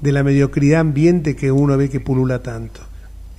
de la mediocridad ambiente que uno ve que pulula tanto.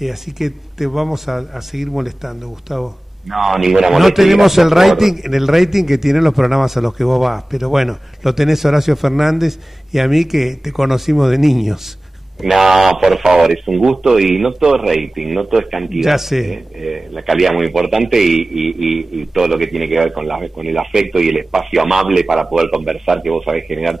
Eh, así que te vamos a, seguir molestando, Gustavo. No, ninguna No tenemos el rating, en el rating que tienen los programas a los que vos vas, pero bueno, lo tenés Horacio Fernández y a mí que te conocimos de niños. No, por favor, es un gusto y no todo es rating, no todo es cantidad. Ya sé. Eh, eh, la calidad es muy importante y, todo lo que tiene que ver con, la, con el afecto y el espacio amable para poder conversar que vos sabés generar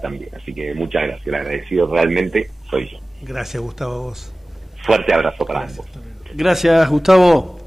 también. Así que muchas gracias, el agradecido realmente soy yo. Gracias, Gustavo, vos. Fuerte abrazo para ambos. Gracias, Gustavo.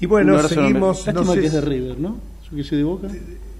Y bueno, seguimos. no sé, que es de River, ¿no? ¿Yo que soy de Boca?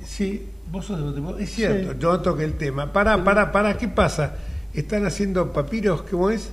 Sí, vos sos de Boca. Es cierto, yo toqué el tema. Para, para, para, ¿qué pasa? ¿Están haciendo papiros? ¿Cómo es?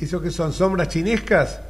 ¿Eso que son sombras chinescas?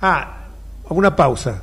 Ah, una pausa.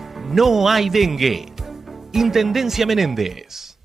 no hay dengue. Intendencia Menéndez.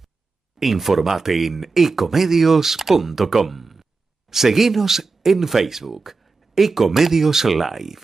Informate en ecomedios.com. Seguinos en Facebook. Ecomedios Live.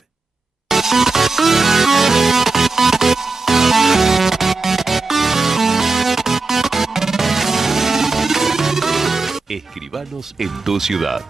Escribanos en tu ciudad.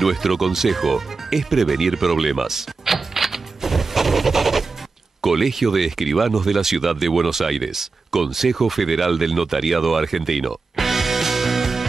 Nuestro consejo es prevenir problemas. Colegio de Escribanos de la Ciudad de Buenos Aires, Consejo Federal del Notariado Argentino.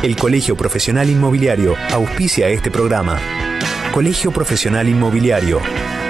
El Colegio Profesional Inmobiliario auspicia este programa. Colegio Profesional Inmobiliario,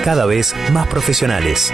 cada vez más profesionales.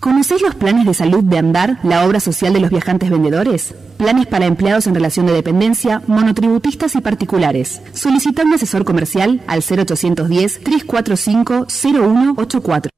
¿Conocéis los planes de salud de Andar, la obra social de los viajantes vendedores? Planes para empleados en relación de dependencia, monotributistas y particulares. Solicita un asesor comercial al 0810 345 0184.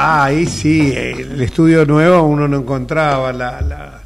Ah, ahí sí, el estudio nuevo uno no encontraba la, la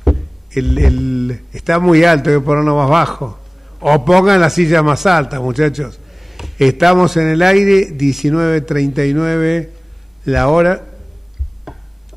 el, el, está muy alto, hay que ponerlo más bajo. O pongan la silla más alta, muchachos. Estamos en el aire, 19.39 la hora.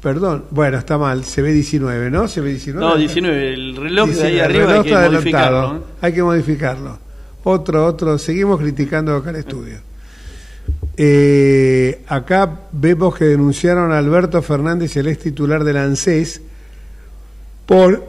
Perdón, bueno, está mal, se ve 19, ¿no? Se ve 19. No, 19, el reloj de ahí arriba hay que modificarlo. ¿eh? Hay que modificarlo. Otro, otro, seguimos criticando acá el estudio. Eh, acá vemos que denunciaron a Alberto Fernández, el ex titular del ANSES, por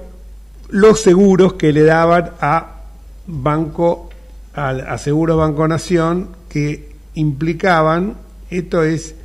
los seguros que le daban a Banco, a, a Banco Nación, que implicaban, esto es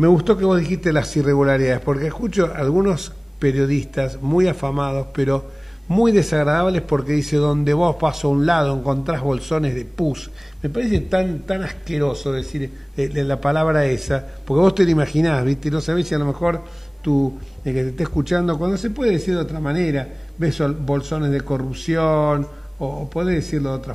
me gustó que vos dijiste las irregularidades, porque escucho a algunos periodistas muy afamados, pero muy desagradables porque dice, donde vos paso a un lado encontrás bolsones de pus. Me parece tan, tan asqueroso decir eh, la palabra esa, porque vos te lo imaginás, ¿viste? No sabés si a lo mejor tú, el que te esté escuchando, cuando se puede decir de otra manera, ves bolsones de corrupción, o, o podés decirlo de otra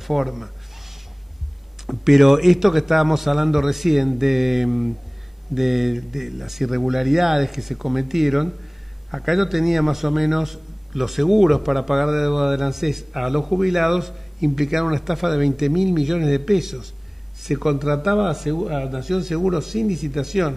forma. Pero esto que estábamos hablando recién de de, las irregularidades que se cometieron, acá yo tenía más o menos los seguros para pagar de deuda del ANSES a los jubilados implicaron una estafa de 20 mil millones de pesos. Se contrataba a, Nación Seguro sin licitación.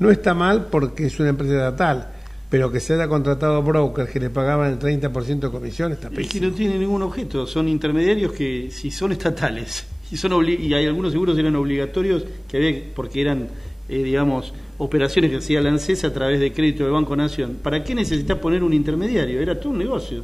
No está mal porque es una empresa estatal, pero que se haya contratado brokers que le pagaban el 30% de comisión está Es que no tiene ningún objeto, son intermediarios que si son estatales y, son y hay algunos seguros eran obligatorios que había porque eran eh, digamos, operaciones que hacía la ANSES a través de crédito del Banco Nación. ¿Para qué necesitas poner un intermediario? Era un negocio.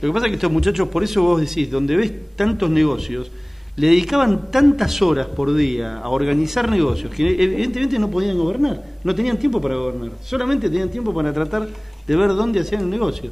Lo que pasa es que estos muchachos, por eso vos decís, donde ves tantos negocios, le dedicaban tantas horas por día a organizar negocios que evidentemente no podían gobernar, no tenían tiempo para gobernar, solamente tenían tiempo para tratar de ver dónde hacían el negocio.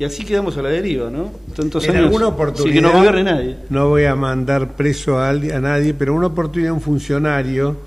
Y así quedamos a la deriva, ¿no? Tantos en alguna oportunidad, que no gobierne nadie. No voy a mandar preso a, a nadie, pero una oportunidad un funcionario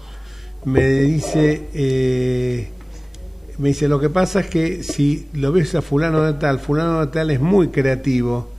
me dice, eh, me dice, lo que pasa es que si lo ves a fulano de tal, fulano de tal es muy creativo,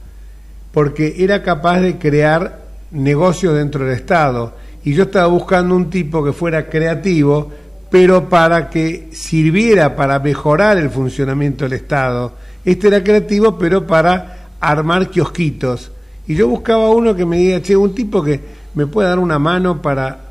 porque era capaz de crear negocios dentro del Estado. Y yo estaba buscando un tipo que fuera creativo, pero para que sirviera para mejorar el funcionamiento del Estado. Este era creativo, pero para armar kiosquitos. Y yo buscaba uno que me diga, che, un tipo que me pueda dar una mano para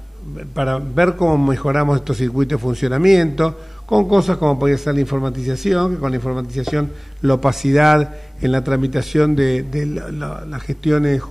para ver cómo mejoramos estos circuitos de funcionamiento, con cosas como podría ser la informatización, que con la informatización la opacidad en la tramitación de, las gestiones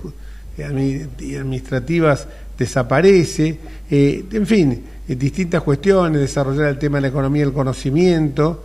administrativas desaparece, eh, en fin, eh, distintas cuestiones, desarrollar el tema de la economía del conocimiento,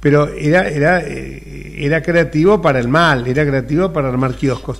pero era, era, eh, era creativo para el mal, era creativo para armar kioscos.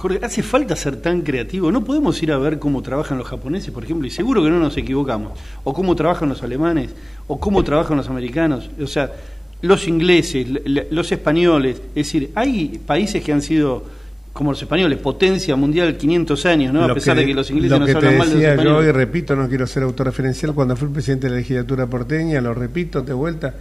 Jorge, ¿hace falta ser tan creativo? ¿No podemos ir a ver cómo trabajan los japoneses, por ejemplo? Y seguro que no nos equivocamos. O cómo trabajan los alemanes, o cómo trabajan los americanos. O sea, los ingleses, los españoles. Es decir, hay países que han sido, como los españoles, potencia mundial 500 años, ¿no? a pesar de que los ingleses nos hablan mal de los españoles. Yo, y repito, no quiero ser autorreferencial, cuando fui presidente de la legislatura porteña, lo repito de vuelta,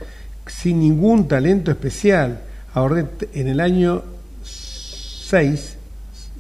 sin ningún talento especial. Ahorré en el año 6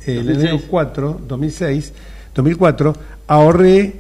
en el año 4, 2006, 2004, ahorré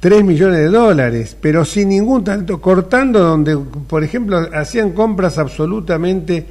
3 millones de dólares, pero sin ningún talento, cortando donde, por ejemplo, hacían compras absolutamente,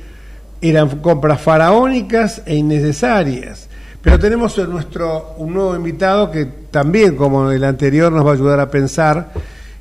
eran compras faraónicas e innecesarias. Pero tenemos nuestro, un nuevo invitado que también, como el anterior, nos va a ayudar a pensar,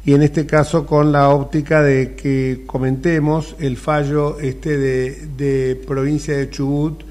y en este caso con la óptica de que comentemos el fallo este de, de provincia de Chubut,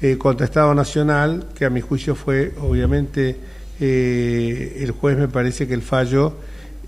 eh, contra Estado Nacional, que a mi juicio fue, obviamente, eh, el juez me parece que el fallo,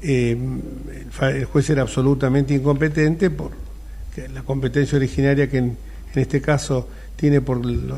eh, el, juez era absolutamente incompetente por la competencia originaria que en, este caso tiene por el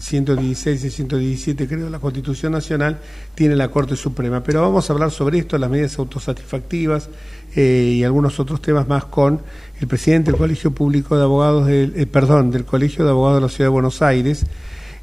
116 y 117, creo, la Constitución Nacional, tiene la Corte Suprema. Pero vamos a hablar sobre esto, las medidas autosatisfactivas y algunos otros temas más con el presidente del Colegio Público de Abogados, del, eh, perdón, del Colegio de Abogados de la Ciudad de Buenos Aires,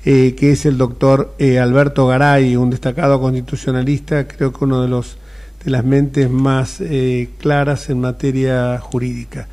eh, que es el doctor eh, Alberto Garay, un destacado constitucionalista, creo que uno de los de las mentes más claras en materia jurídica.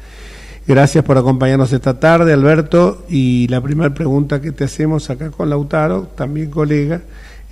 Gracias por acompañarnos esta tarde, Alberto. Y la primera pregunta que te hacemos acá con Lautaro, también colega,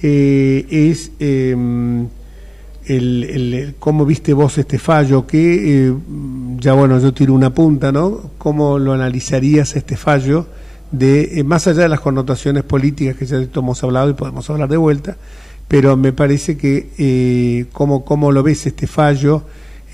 es em, el, cómo viste vos este fallo, que eh, ya bueno, yo tiro una punta, ¿no? ¿Cómo lo analizarías este fallo? de eh, más allá de las connotaciones políticas que ya hemos hablado y podemos hablar de vuelta, pero me parece que eh, cómo, cómo lo ves este fallo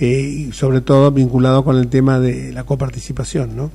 eh, sobre todo vinculado con el tema de la coparticipación, ¿no?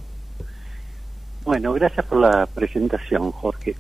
Bueno, gracias por la presentación, Jorge.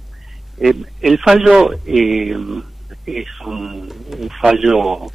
Eh, el fallo es un, fallo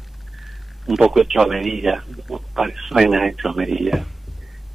un poco hecho a medida, suena hecho a medida.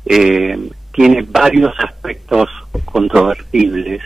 tiene varios aspectos controvertibles.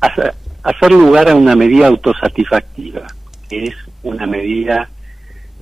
Hace, hacer lugar a una medida autosatisfactiva, es una medida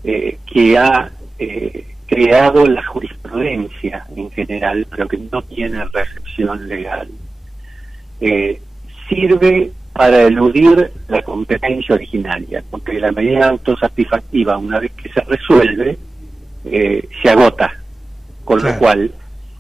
eh, que ha eh, creado la jurisprudencia en general, pero que no tiene recepción legal. Eh, sirve para eludir la competencia originaria, porque la medida autosatisfactiva, una vez que se resuelve, se agota, con lo cual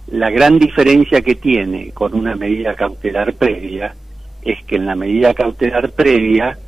la gran diferencia que tiene con una medida cautelar previa es que en la medida cautelar previa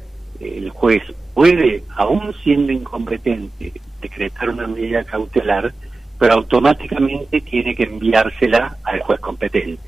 el juez puede, aún siendo incompetente, decretar una medida cautelar, pero automáticamente tiene que enviársela al juez competente.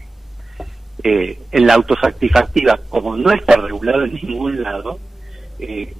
Eh, en la autosatisfactiva, como no está regulado en ningún lado, eh,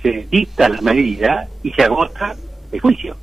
se dicta la medida y se agota el juicio.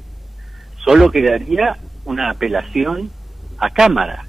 Solo quedaría una apelación a cámara.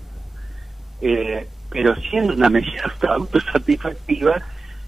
Eh, pero siendo una medida autosatisfactiva,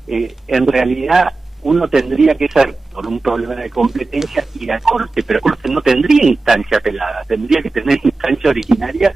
eh, en realidad uno tendría que ser por un problema de competencia ir a corte, pero corte no tendría instancia apelada, tendría que tener instancia originaria,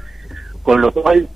con lo cual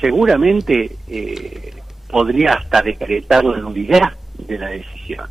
seguramente eh, podría hasta decretar la nulidad de la decisión.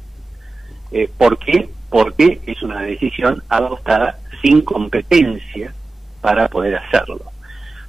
Eh, ¿Por qué? Porque es una decisión adoptada sin competencia para poder hacerlo.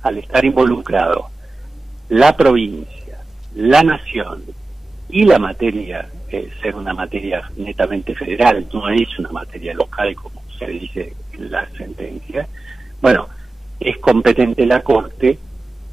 Al estar involucrado la provincia, la nación y la materia, eh, ser una materia netamente federal, no es una materia local como se dice en la sentencia, bueno, es competente la Corte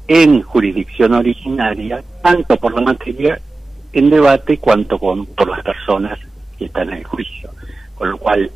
en jurisdicción originaria, tanto por la materia en debate cuanto con, por las personas que están en el juicio. Con lo cual,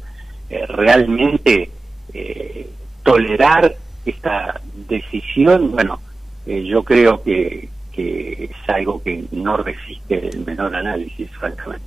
eh, realmente eh, tolerar esta decisión, bueno, yo creo que, es algo que no resiste el menor análisis, francamente.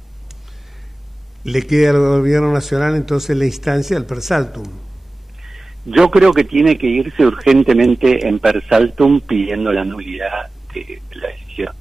¿Le queda al gobierno nacional entonces la instancia al Persaltum? Yo creo que tiene que irse urgentemente en Persaltum pidiendo la nulidad de, la decisión.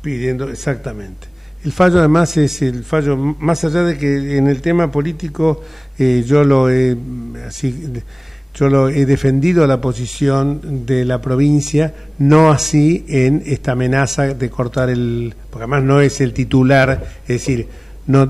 Pidiendo, exactamente. El fallo además es el fallo, más allá de que en el tema político eh, yo lo he así yo lo he defendido la posición de la provincia, no así en esta amenaza de cortar el, porque además no es el titular, es decir, no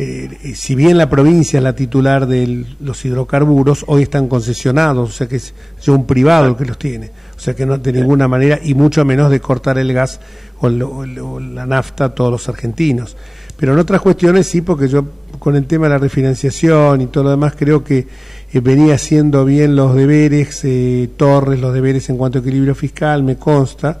eh, si bien la provincia es la titular de los hidrocarburos, hoy están concesionados, o sea que es un privado el que los tiene, o sea que no de ninguna manera, y mucho menos de cortar el gas o, o la nafta a todos los argentinos. Pero en otras cuestiones sí, porque yo con el tema de la refinanciación y todo lo demás creo que eh, venía haciendo bien los deberes, eh, Torres, los deberes en cuanto a equilibrio fiscal, me consta.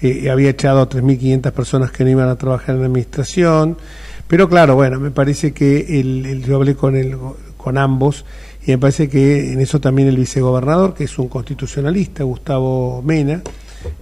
Eh, había echado a 3.500 personas que no iban a trabajar en la administración. Pero claro, bueno, me parece que el, yo hablé con, el, con ambos y me parece que en eso también el vicegobernador, que es un constitucionalista, Gustavo Mena,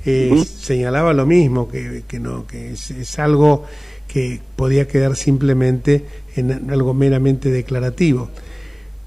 señalaba lo mismo, que, que no, que es, es, algo que podía quedar simplemente en algo meramente declarativo.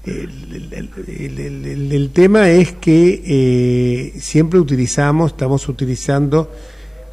El, tema es que eh, siempre utilizamos, estamos utilizando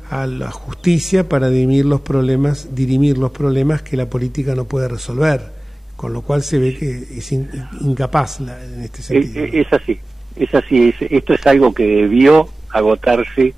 a la justicia para dirimir los problemas, dirimir los problemas que la política no puede resolver, con lo cual se ve que es incapaz en este sentido. Es, así, es así. esto es algo que debió agotarse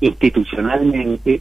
institucionalmente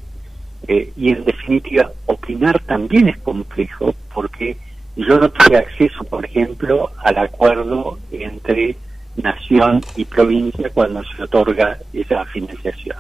eh, y en definitiva opinar también es complejo porque yo no tuve acceso, por ejemplo, al acuerdo entre nación y provincia cuando se otorga esa financiación.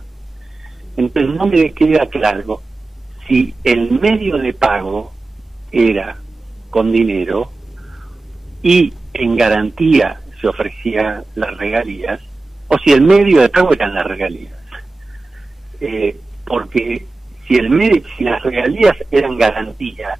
Entonces no me queda claro si el medio de pago era con dinero y en garantía se ofrecían las regalías o si el medio de pago eran las regalías. Eh, porque si el medio, si las regalías eran garantía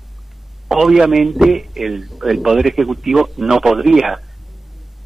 obviamente el, el Poder Ejecutivo no podría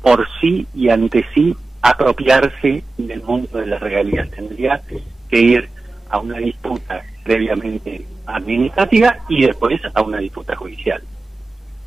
por sí y ante sí apropiarse del mundo de las regalías. Tendría que ir a una disputa previamente administrativa y después a una disputa judicial.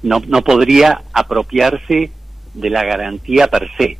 No, no podría apropiarse de la garantía per se.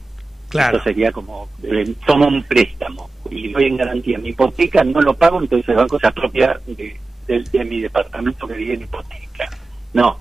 Claro. Esto sería como, eh, tomo un préstamo y doy en garantía mi hipoteca, no lo pago, entonces el banco se apropia de, de- de mi departamento que vive en hipoteca. No,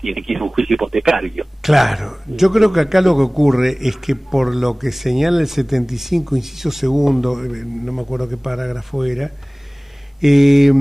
tiene que ir a un juicio hipotecario. Claro, yo creo que acá lo que ocurre es que por lo que señala el 75, inciso segundo, eh, no me acuerdo qué parágrafo era, eh,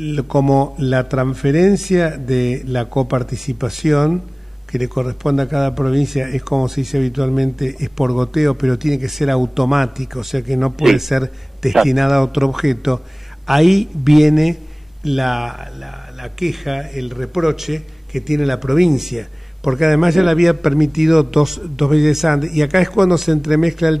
como la transferencia de la coparticipación que le corresponde a cada provincia es como se dice habitualmente, es por goteo, pero tiene que ser automático, o sea que no puede Sí. ser destinada a otro objeto, ahí viene la, la- la queja, el reproche que tiene la provincia, porque además ya le había permitido dos, dos veces antes, y acá es cuando se entremezcla el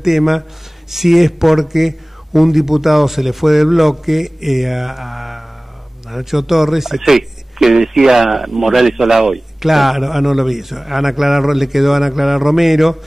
tema, si es porque un diputado se le fue del bloque eh, a, Nacho Torres, y- Sí, que decía Morales Sola hoy. Claro, ah, no lo vi eso. Ana Clara, le quedó a Ana Clara Romero,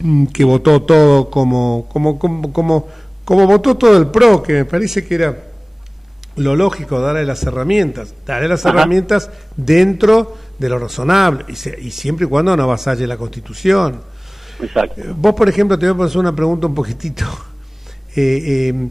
mm, que votó todo como, como, como, como, como votó todo el PRO, que me parece que era lo lógico, darle las herramientas, darle las Ajá. herramientas dentro de lo razonable, y, se- y siempre y cuando no avasalle la Constitución. Exacto. Eh, Vos, por ejemplo, te voy a hacer una pregunta un poquitito. Eh, eh,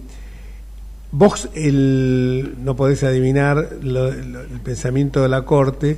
vos el, no podés adivinar lo- lo- el pensamiento de la Corte,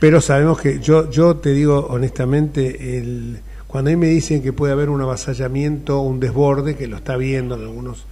pero sabemos que yo, yo te digo honestamente, el, cuando a mí me dicen que puede haber un avasallamiento, un desborde, que lo está viendo en algunos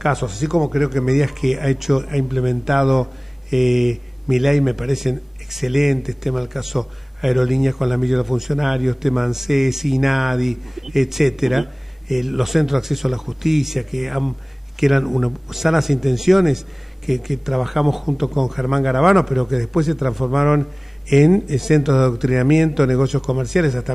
casos, así como creo que medidas que ha hecho, ha implementado eh, Milei me parecen excelentes, tema el caso aerolíneas con la milla de los funcionarios, tema ANSES, INADI, etcétera, eh, los centros de acceso a la justicia, que, han, que eran una, sanas intenciones, que, que trabajamos junto con Germán Garabano, pero que después se transformaron en eh, centros de adoctrinamiento, negocios comerciales, hasta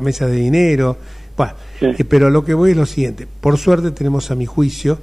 mesas de dinero. Bueno, Sí. eh, pero lo que voy es lo siguiente. Por suerte tenemos a mi juicio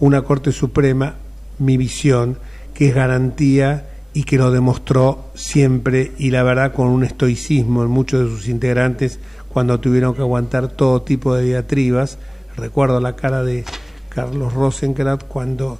una Corte Suprema, mi visión, que es garantía y que lo demostró siempre y la verdad con un estoicismo en muchos de sus integrantes cuando tuvieron que aguantar todo tipo de diatribas. Recuerdo la cara de Carlos Rosenkrantz cuando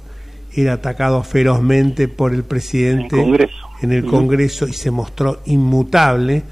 era atacado ferozmente por el presidente En el Congreso. en el. Congreso y se mostró inmutable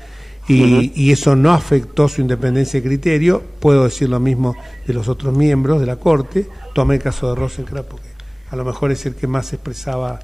y, y eso no afectó su independencia de criterio. Puedo decir lo mismo de los otros miembros de la Corte. Tomé el caso de Rosenkrantz porque a lo mejor es el que más expresaba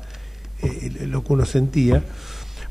eh, lo que uno sentía.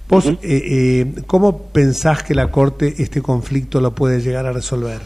Vos, eh, eh, ¿cómo pensás que la Corte este conflicto lo puede llegar a resolver?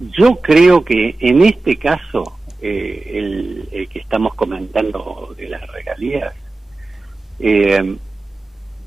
Yo creo que en este caso, eh, el, el que estamos comentando de las regalías, eh,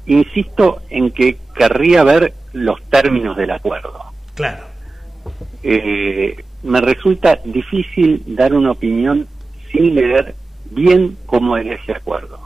insisto en que querría ver los términos del acuerdo. Claro. Eh, me resulta difícil dar una opinión sin leer bien cómo era ese acuerdo.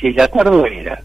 Si el acuerdo era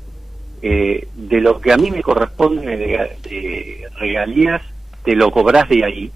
eh, de lo que a mí me corresponde de, de regalías, te lo cobrás de ahí,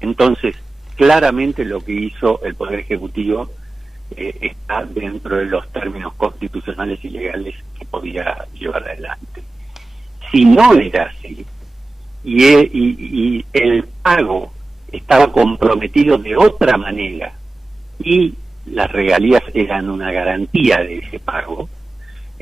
entonces claramente lo que hizo el Poder Ejecutivo eh, está dentro de los términos constitucionales y legales que podía llevar adelante. Si no era así, y, e- y- y el pago estaba comprometido de otra manera y las regalías eran una garantía de ese pago,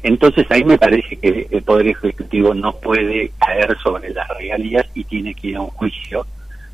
entonces ahí me parece que el Poder Ejecutivo no puede caer sobre las regalías y tiene que ir a un juicio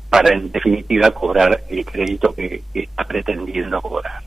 para en definitiva cobrar el crédito que, que está pretendiendo cobrar.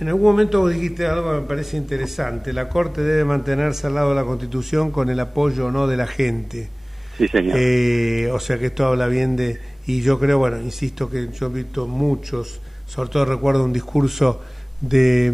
En algún momento vos dijiste algo que me parece interesante. La Corte debe mantenerse al lado de la Constitución con el apoyo o no de la gente. Sí, señor. Eh, o sea que esto habla bien de... Y yo creo, bueno, insisto que yo he visto muchos, sobre todo recuerdo un discurso de,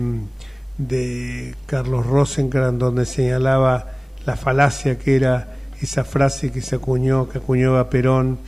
de Carlos Rosenkrantz donde señalaba la falacia que era esa frase que se acuñó, que acuñó Perón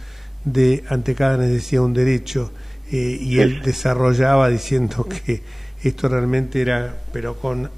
de ante cada necesidad un derecho, eh, y él desarrollaba diciendo que esto realmente era, pero con...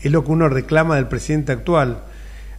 Es lo que uno reclama del presidente actual.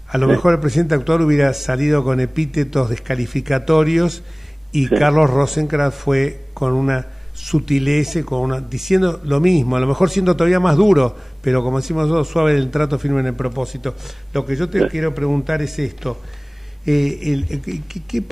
A lo Sí. mejor el presidente actual hubiera salido con epítetos descalificatorios y Sí. Carlos Rosenkrantz fue con una sutilece con una, diciendo lo mismo, a lo mejor siendo todavía más duro, pero como decimos nosotros, suave el trato, firme en el propósito. Lo que yo te quiero preguntar es esto. Eh, ¿qué,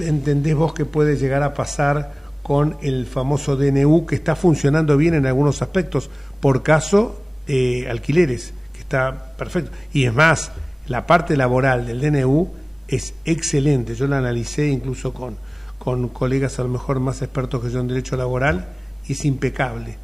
entendés vos que puede llegar a pasar con el famoso DNU que está funcionando bien en algunos aspectos, por caso eh, alquileres, que está perfecto? Y es más, la parte laboral del DNU es excelente, yo la analicé incluso con con colegas a lo mejor más expertos que yo en derecho laboral y es impecable.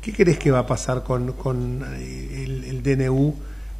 ¿Qué crees que va a pasar con, con eh, el, DNU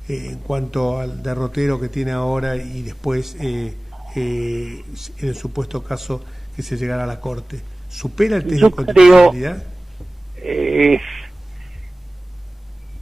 eh, en cuanto al derrotero que tiene ahora y después, en el supuesto caso que se llegara a la Corte? ¿Supera el test de constitucionalidad?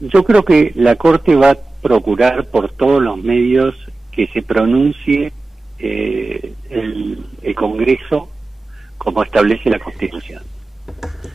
yo creo que la Corte va a procurar por todos los medios que se pronuncie el, el Congreso como establece la Constitución.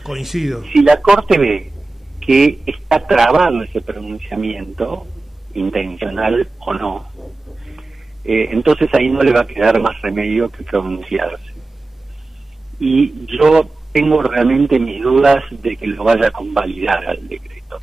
Coincido. Si la Corte ve que está trabado ese pronunciamiento, intencional o no, eh, entonces ahí no le va a quedar más remedio que pronunciarse. Y yo tengo realmente mis dudas de que lo vaya a convalidar al decreto,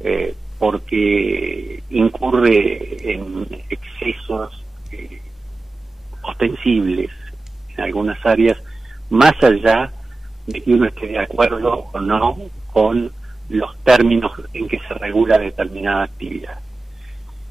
eh, porque incurre en excesos eh, ostensibles en algunas áreas más allá de que uno esté de acuerdo o no con los términos en que se regula determinada actividad.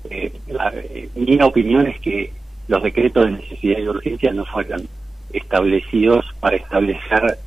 Eh, eh, mi opinión es que los decretos de necesidad y urgencia no fueron establecidos para establecer,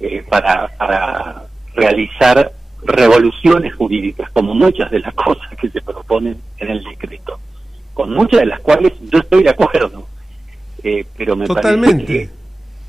eh, para, para realizar revoluciones jurídicas, como muchas de las cosas que se proponen en el decreto, con muchas de las cuales yo estoy de acuerdo, pero me Totalmente. parece que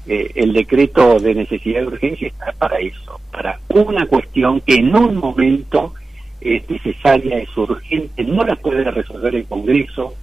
eh, el decreto de necesidad de urgencia está para eso, para una cuestión que en un momento es necesaria, es urgente, no la puede resolver el Congreso,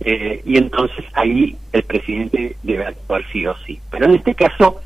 eh, y entonces ahí el presidente debe actuar sí o sí. Pero en este caso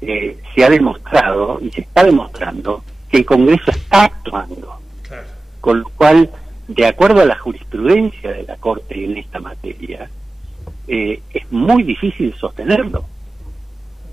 eh, se ha demostrado y se está demostrando que el Congreso está actuando, con lo cual, de acuerdo a la jurisprudencia de la Corte en esta materia, es muy difícil sostenerlo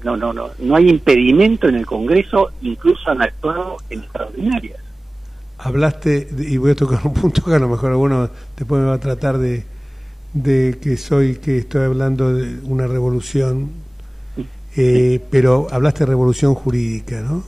no, no, no, no hay impedimento en el Congreso, incluso han actuado en extraordinarias. Hablaste, y voy a tocar un punto que a lo mejor alguno después me va a tratar de, de que soy, que estoy hablando de una revolución, eh, pero hablaste de revolución jurídica, ¿no?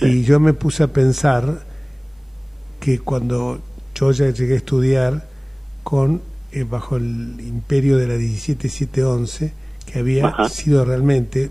Y yo me puse a pensar que cuando yo ya llegué a estudiar con eh, bajo el imperio de la 17711, que había sido realmente,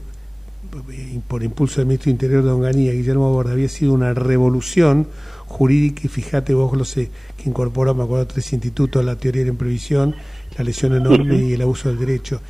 por impulso del ministro de Interior de Onganía, Guillermo Borda, había sido una revolución jurídica y fíjate vos lo sé, que incorporó, me acuerdo, tres institutos, la teoría de la imprevisión, la lesión enorme y el abuso del derecho.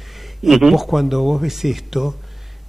Y vos cuando vos ves esto,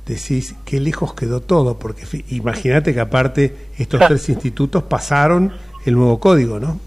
decís qué lejos quedó todo, porque imagínate que aparte estos tres institutos pasaron el nuevo código, ¿no?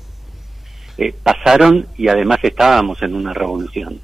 Eh, pasaron y además estábamos en una revolución.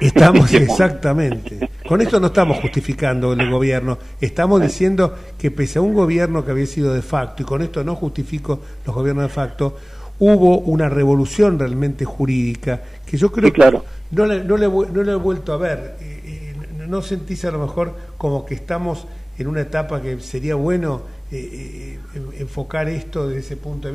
Estamos exactamente. Con esto no estamos justificando el gobierno, estamos diciendo que pese a un gobierno que había sido de facto, y con esto no justifico los gobiernos de facto, hubo una revolución realmente jurídica que yo creo que no le, no, le, no he vuelto a ver. Eh, eh, ¿No sentís a lo mejor como que estamos en una etapa que sería bueno eh, enfocar esto desde ese punto de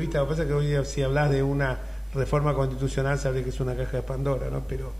vista? Lo que pasa es que hoy si hablas de una reforma constitucional sabes que es una caja de Pandora, ¿no? Pero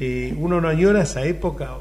eh, ¿Uno no añora esa época?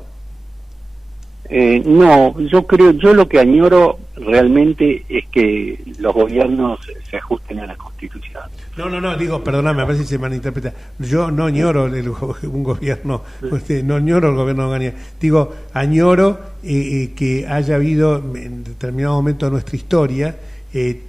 Eh, no, yo creo, yo lo que añoro realmente es que los gobiernos se ajusten a la Constitución. No, no, no, digo, perdóname, a ver si se malinterpreta. Yo no añoro un gobierno, este, no añoro el gobierno de Gania. Digo, añoro eh, que haya habido en determinado momento de nuestra historia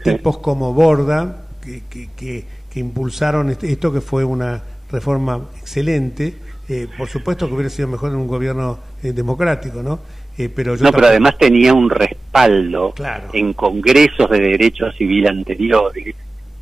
tipos como Borda que, que, que, que impulsaron este, esto que fue una reforma excelente eh, por supuesto que hubiera sido mejor en un gobierno eh, democrático, ¿no? Eh, pero no, pero además tenía un respaldo en congresos de derecho civil anteriores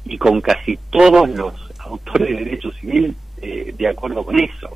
y con casi todos los autores de derecho civil de acuerdo con eso.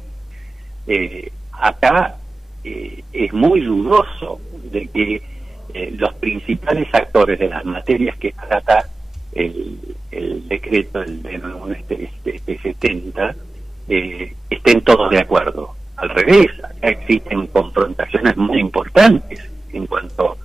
acá es muy dudoso de que los principales actores de las materias que trata el, decreto del de, este, este, este 70 eh, estén todos de acuerdo. Al revés, acá existen confrontaciones muy importantes en cuanto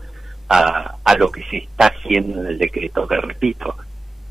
a, a lo que se está haciendo en el decreto, que repito,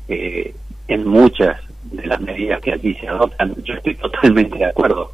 eh, en muchas de las medidas que aquí se adoptan, yo estoy totalmente de acuerdo,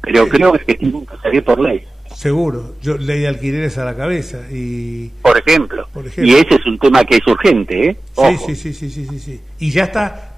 pero creo que tienen que salir por ley. Seguro, yo ley de alquileres a la cabeza y por ejemplo, y ese es un tema que es urgente, ¿eh? Sí, sí, sí, sí, sí, sí, y ya está,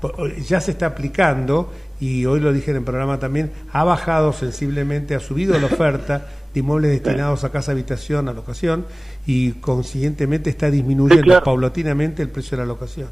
ya se está aplicando y hoy lo dije en el programa también, ha bajado sensiblemente, ha subido la oferta de inmuebles destinados a casa habitación, a locación y consiguientemente está disminuyendo paulatinamente el precio de la locación.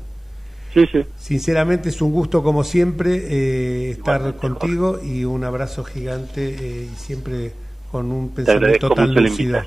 Sí, sí. Sinceramente es un gusto como siempre eh, estar contigo y un abrazo gigante eh, y siempre con un pensamiento tan lúcido.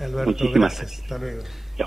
Alberto, gracias. Hasta luego.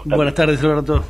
Buenas tardes, Alberto.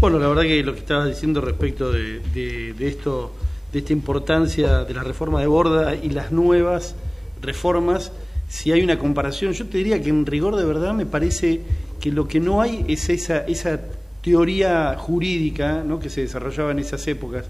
Bueno, la verdad que lo que estabas diciendo respecto de, de, esto, de esta importancia de la reforma de Borda y las nuevas reformas, si hay una comparación, yo te diría que en rigor de verdad me parece que lo que no hay es esa, esa teoría jurídica ¿no? que se desarrollaba en esas épocas,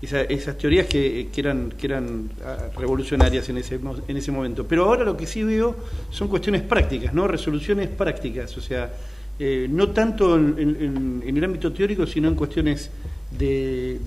esas teorías que, eran, que eran ah, revolucionarias en ese, en ese momento. Pero ahora lo que sí veo son cuestiones prácticas, ¿no? resoluciones prácticas, o sea, eh, no tanto en, el ámbito teórico, sino en cuestiones de,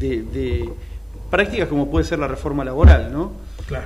prácticas como puede ser la reforma laboral, ¿no?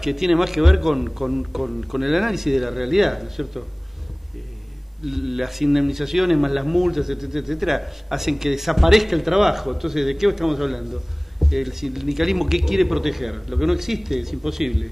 que tiene más que ver con, con, con el análisis de la realidad, ¿no es cierto? las indemnizaciones más las multas, etcétera, etcétera, hacen que desaparezca el trabajo. Entonces, ¿de qué estamos hablando? El sindicalismo, ¿qué quiere proteger? Lo que no existe es imposible.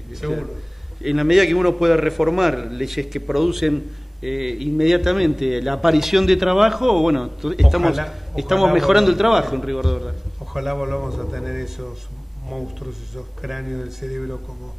en la medida que uno pueda reformar leyes que producen eh, inmediatamente la aparición de trabajo, bueno, estamos, estamos mejorando el trabajo en rigor de verdad. Ojalá volvamos a tener esos monstruos, esos cráneos del cerebro como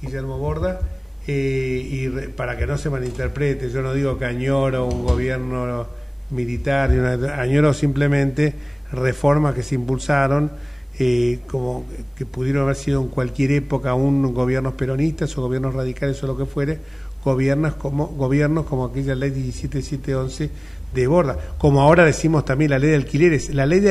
Guillermo Borda eh, y para que no se malinterprete, yo no digo que añoro un gobierno militar, añoro simplemente reformas que se impulsaron, eh, como que pudieron haber sido en cualquier época un gobiernos peronistas o gobiernos radicales o lo que fuere, gobiernos como, gobiernos como aquella ley 17711 de Borda, como ahora decimos también la ley de alquileres. La ley de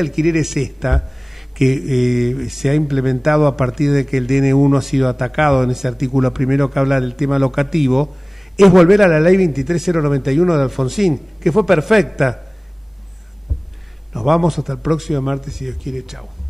alquileres esta, que eh, se ha implementado a partir de que el DN1 ha sido atacado en ese artículo primero que habla del tema locativo, es volver a la ley 23091 de Alfonsín, que fue perfecta. Nos vamos hasta el próximo martes, si Dios quiere. Chao.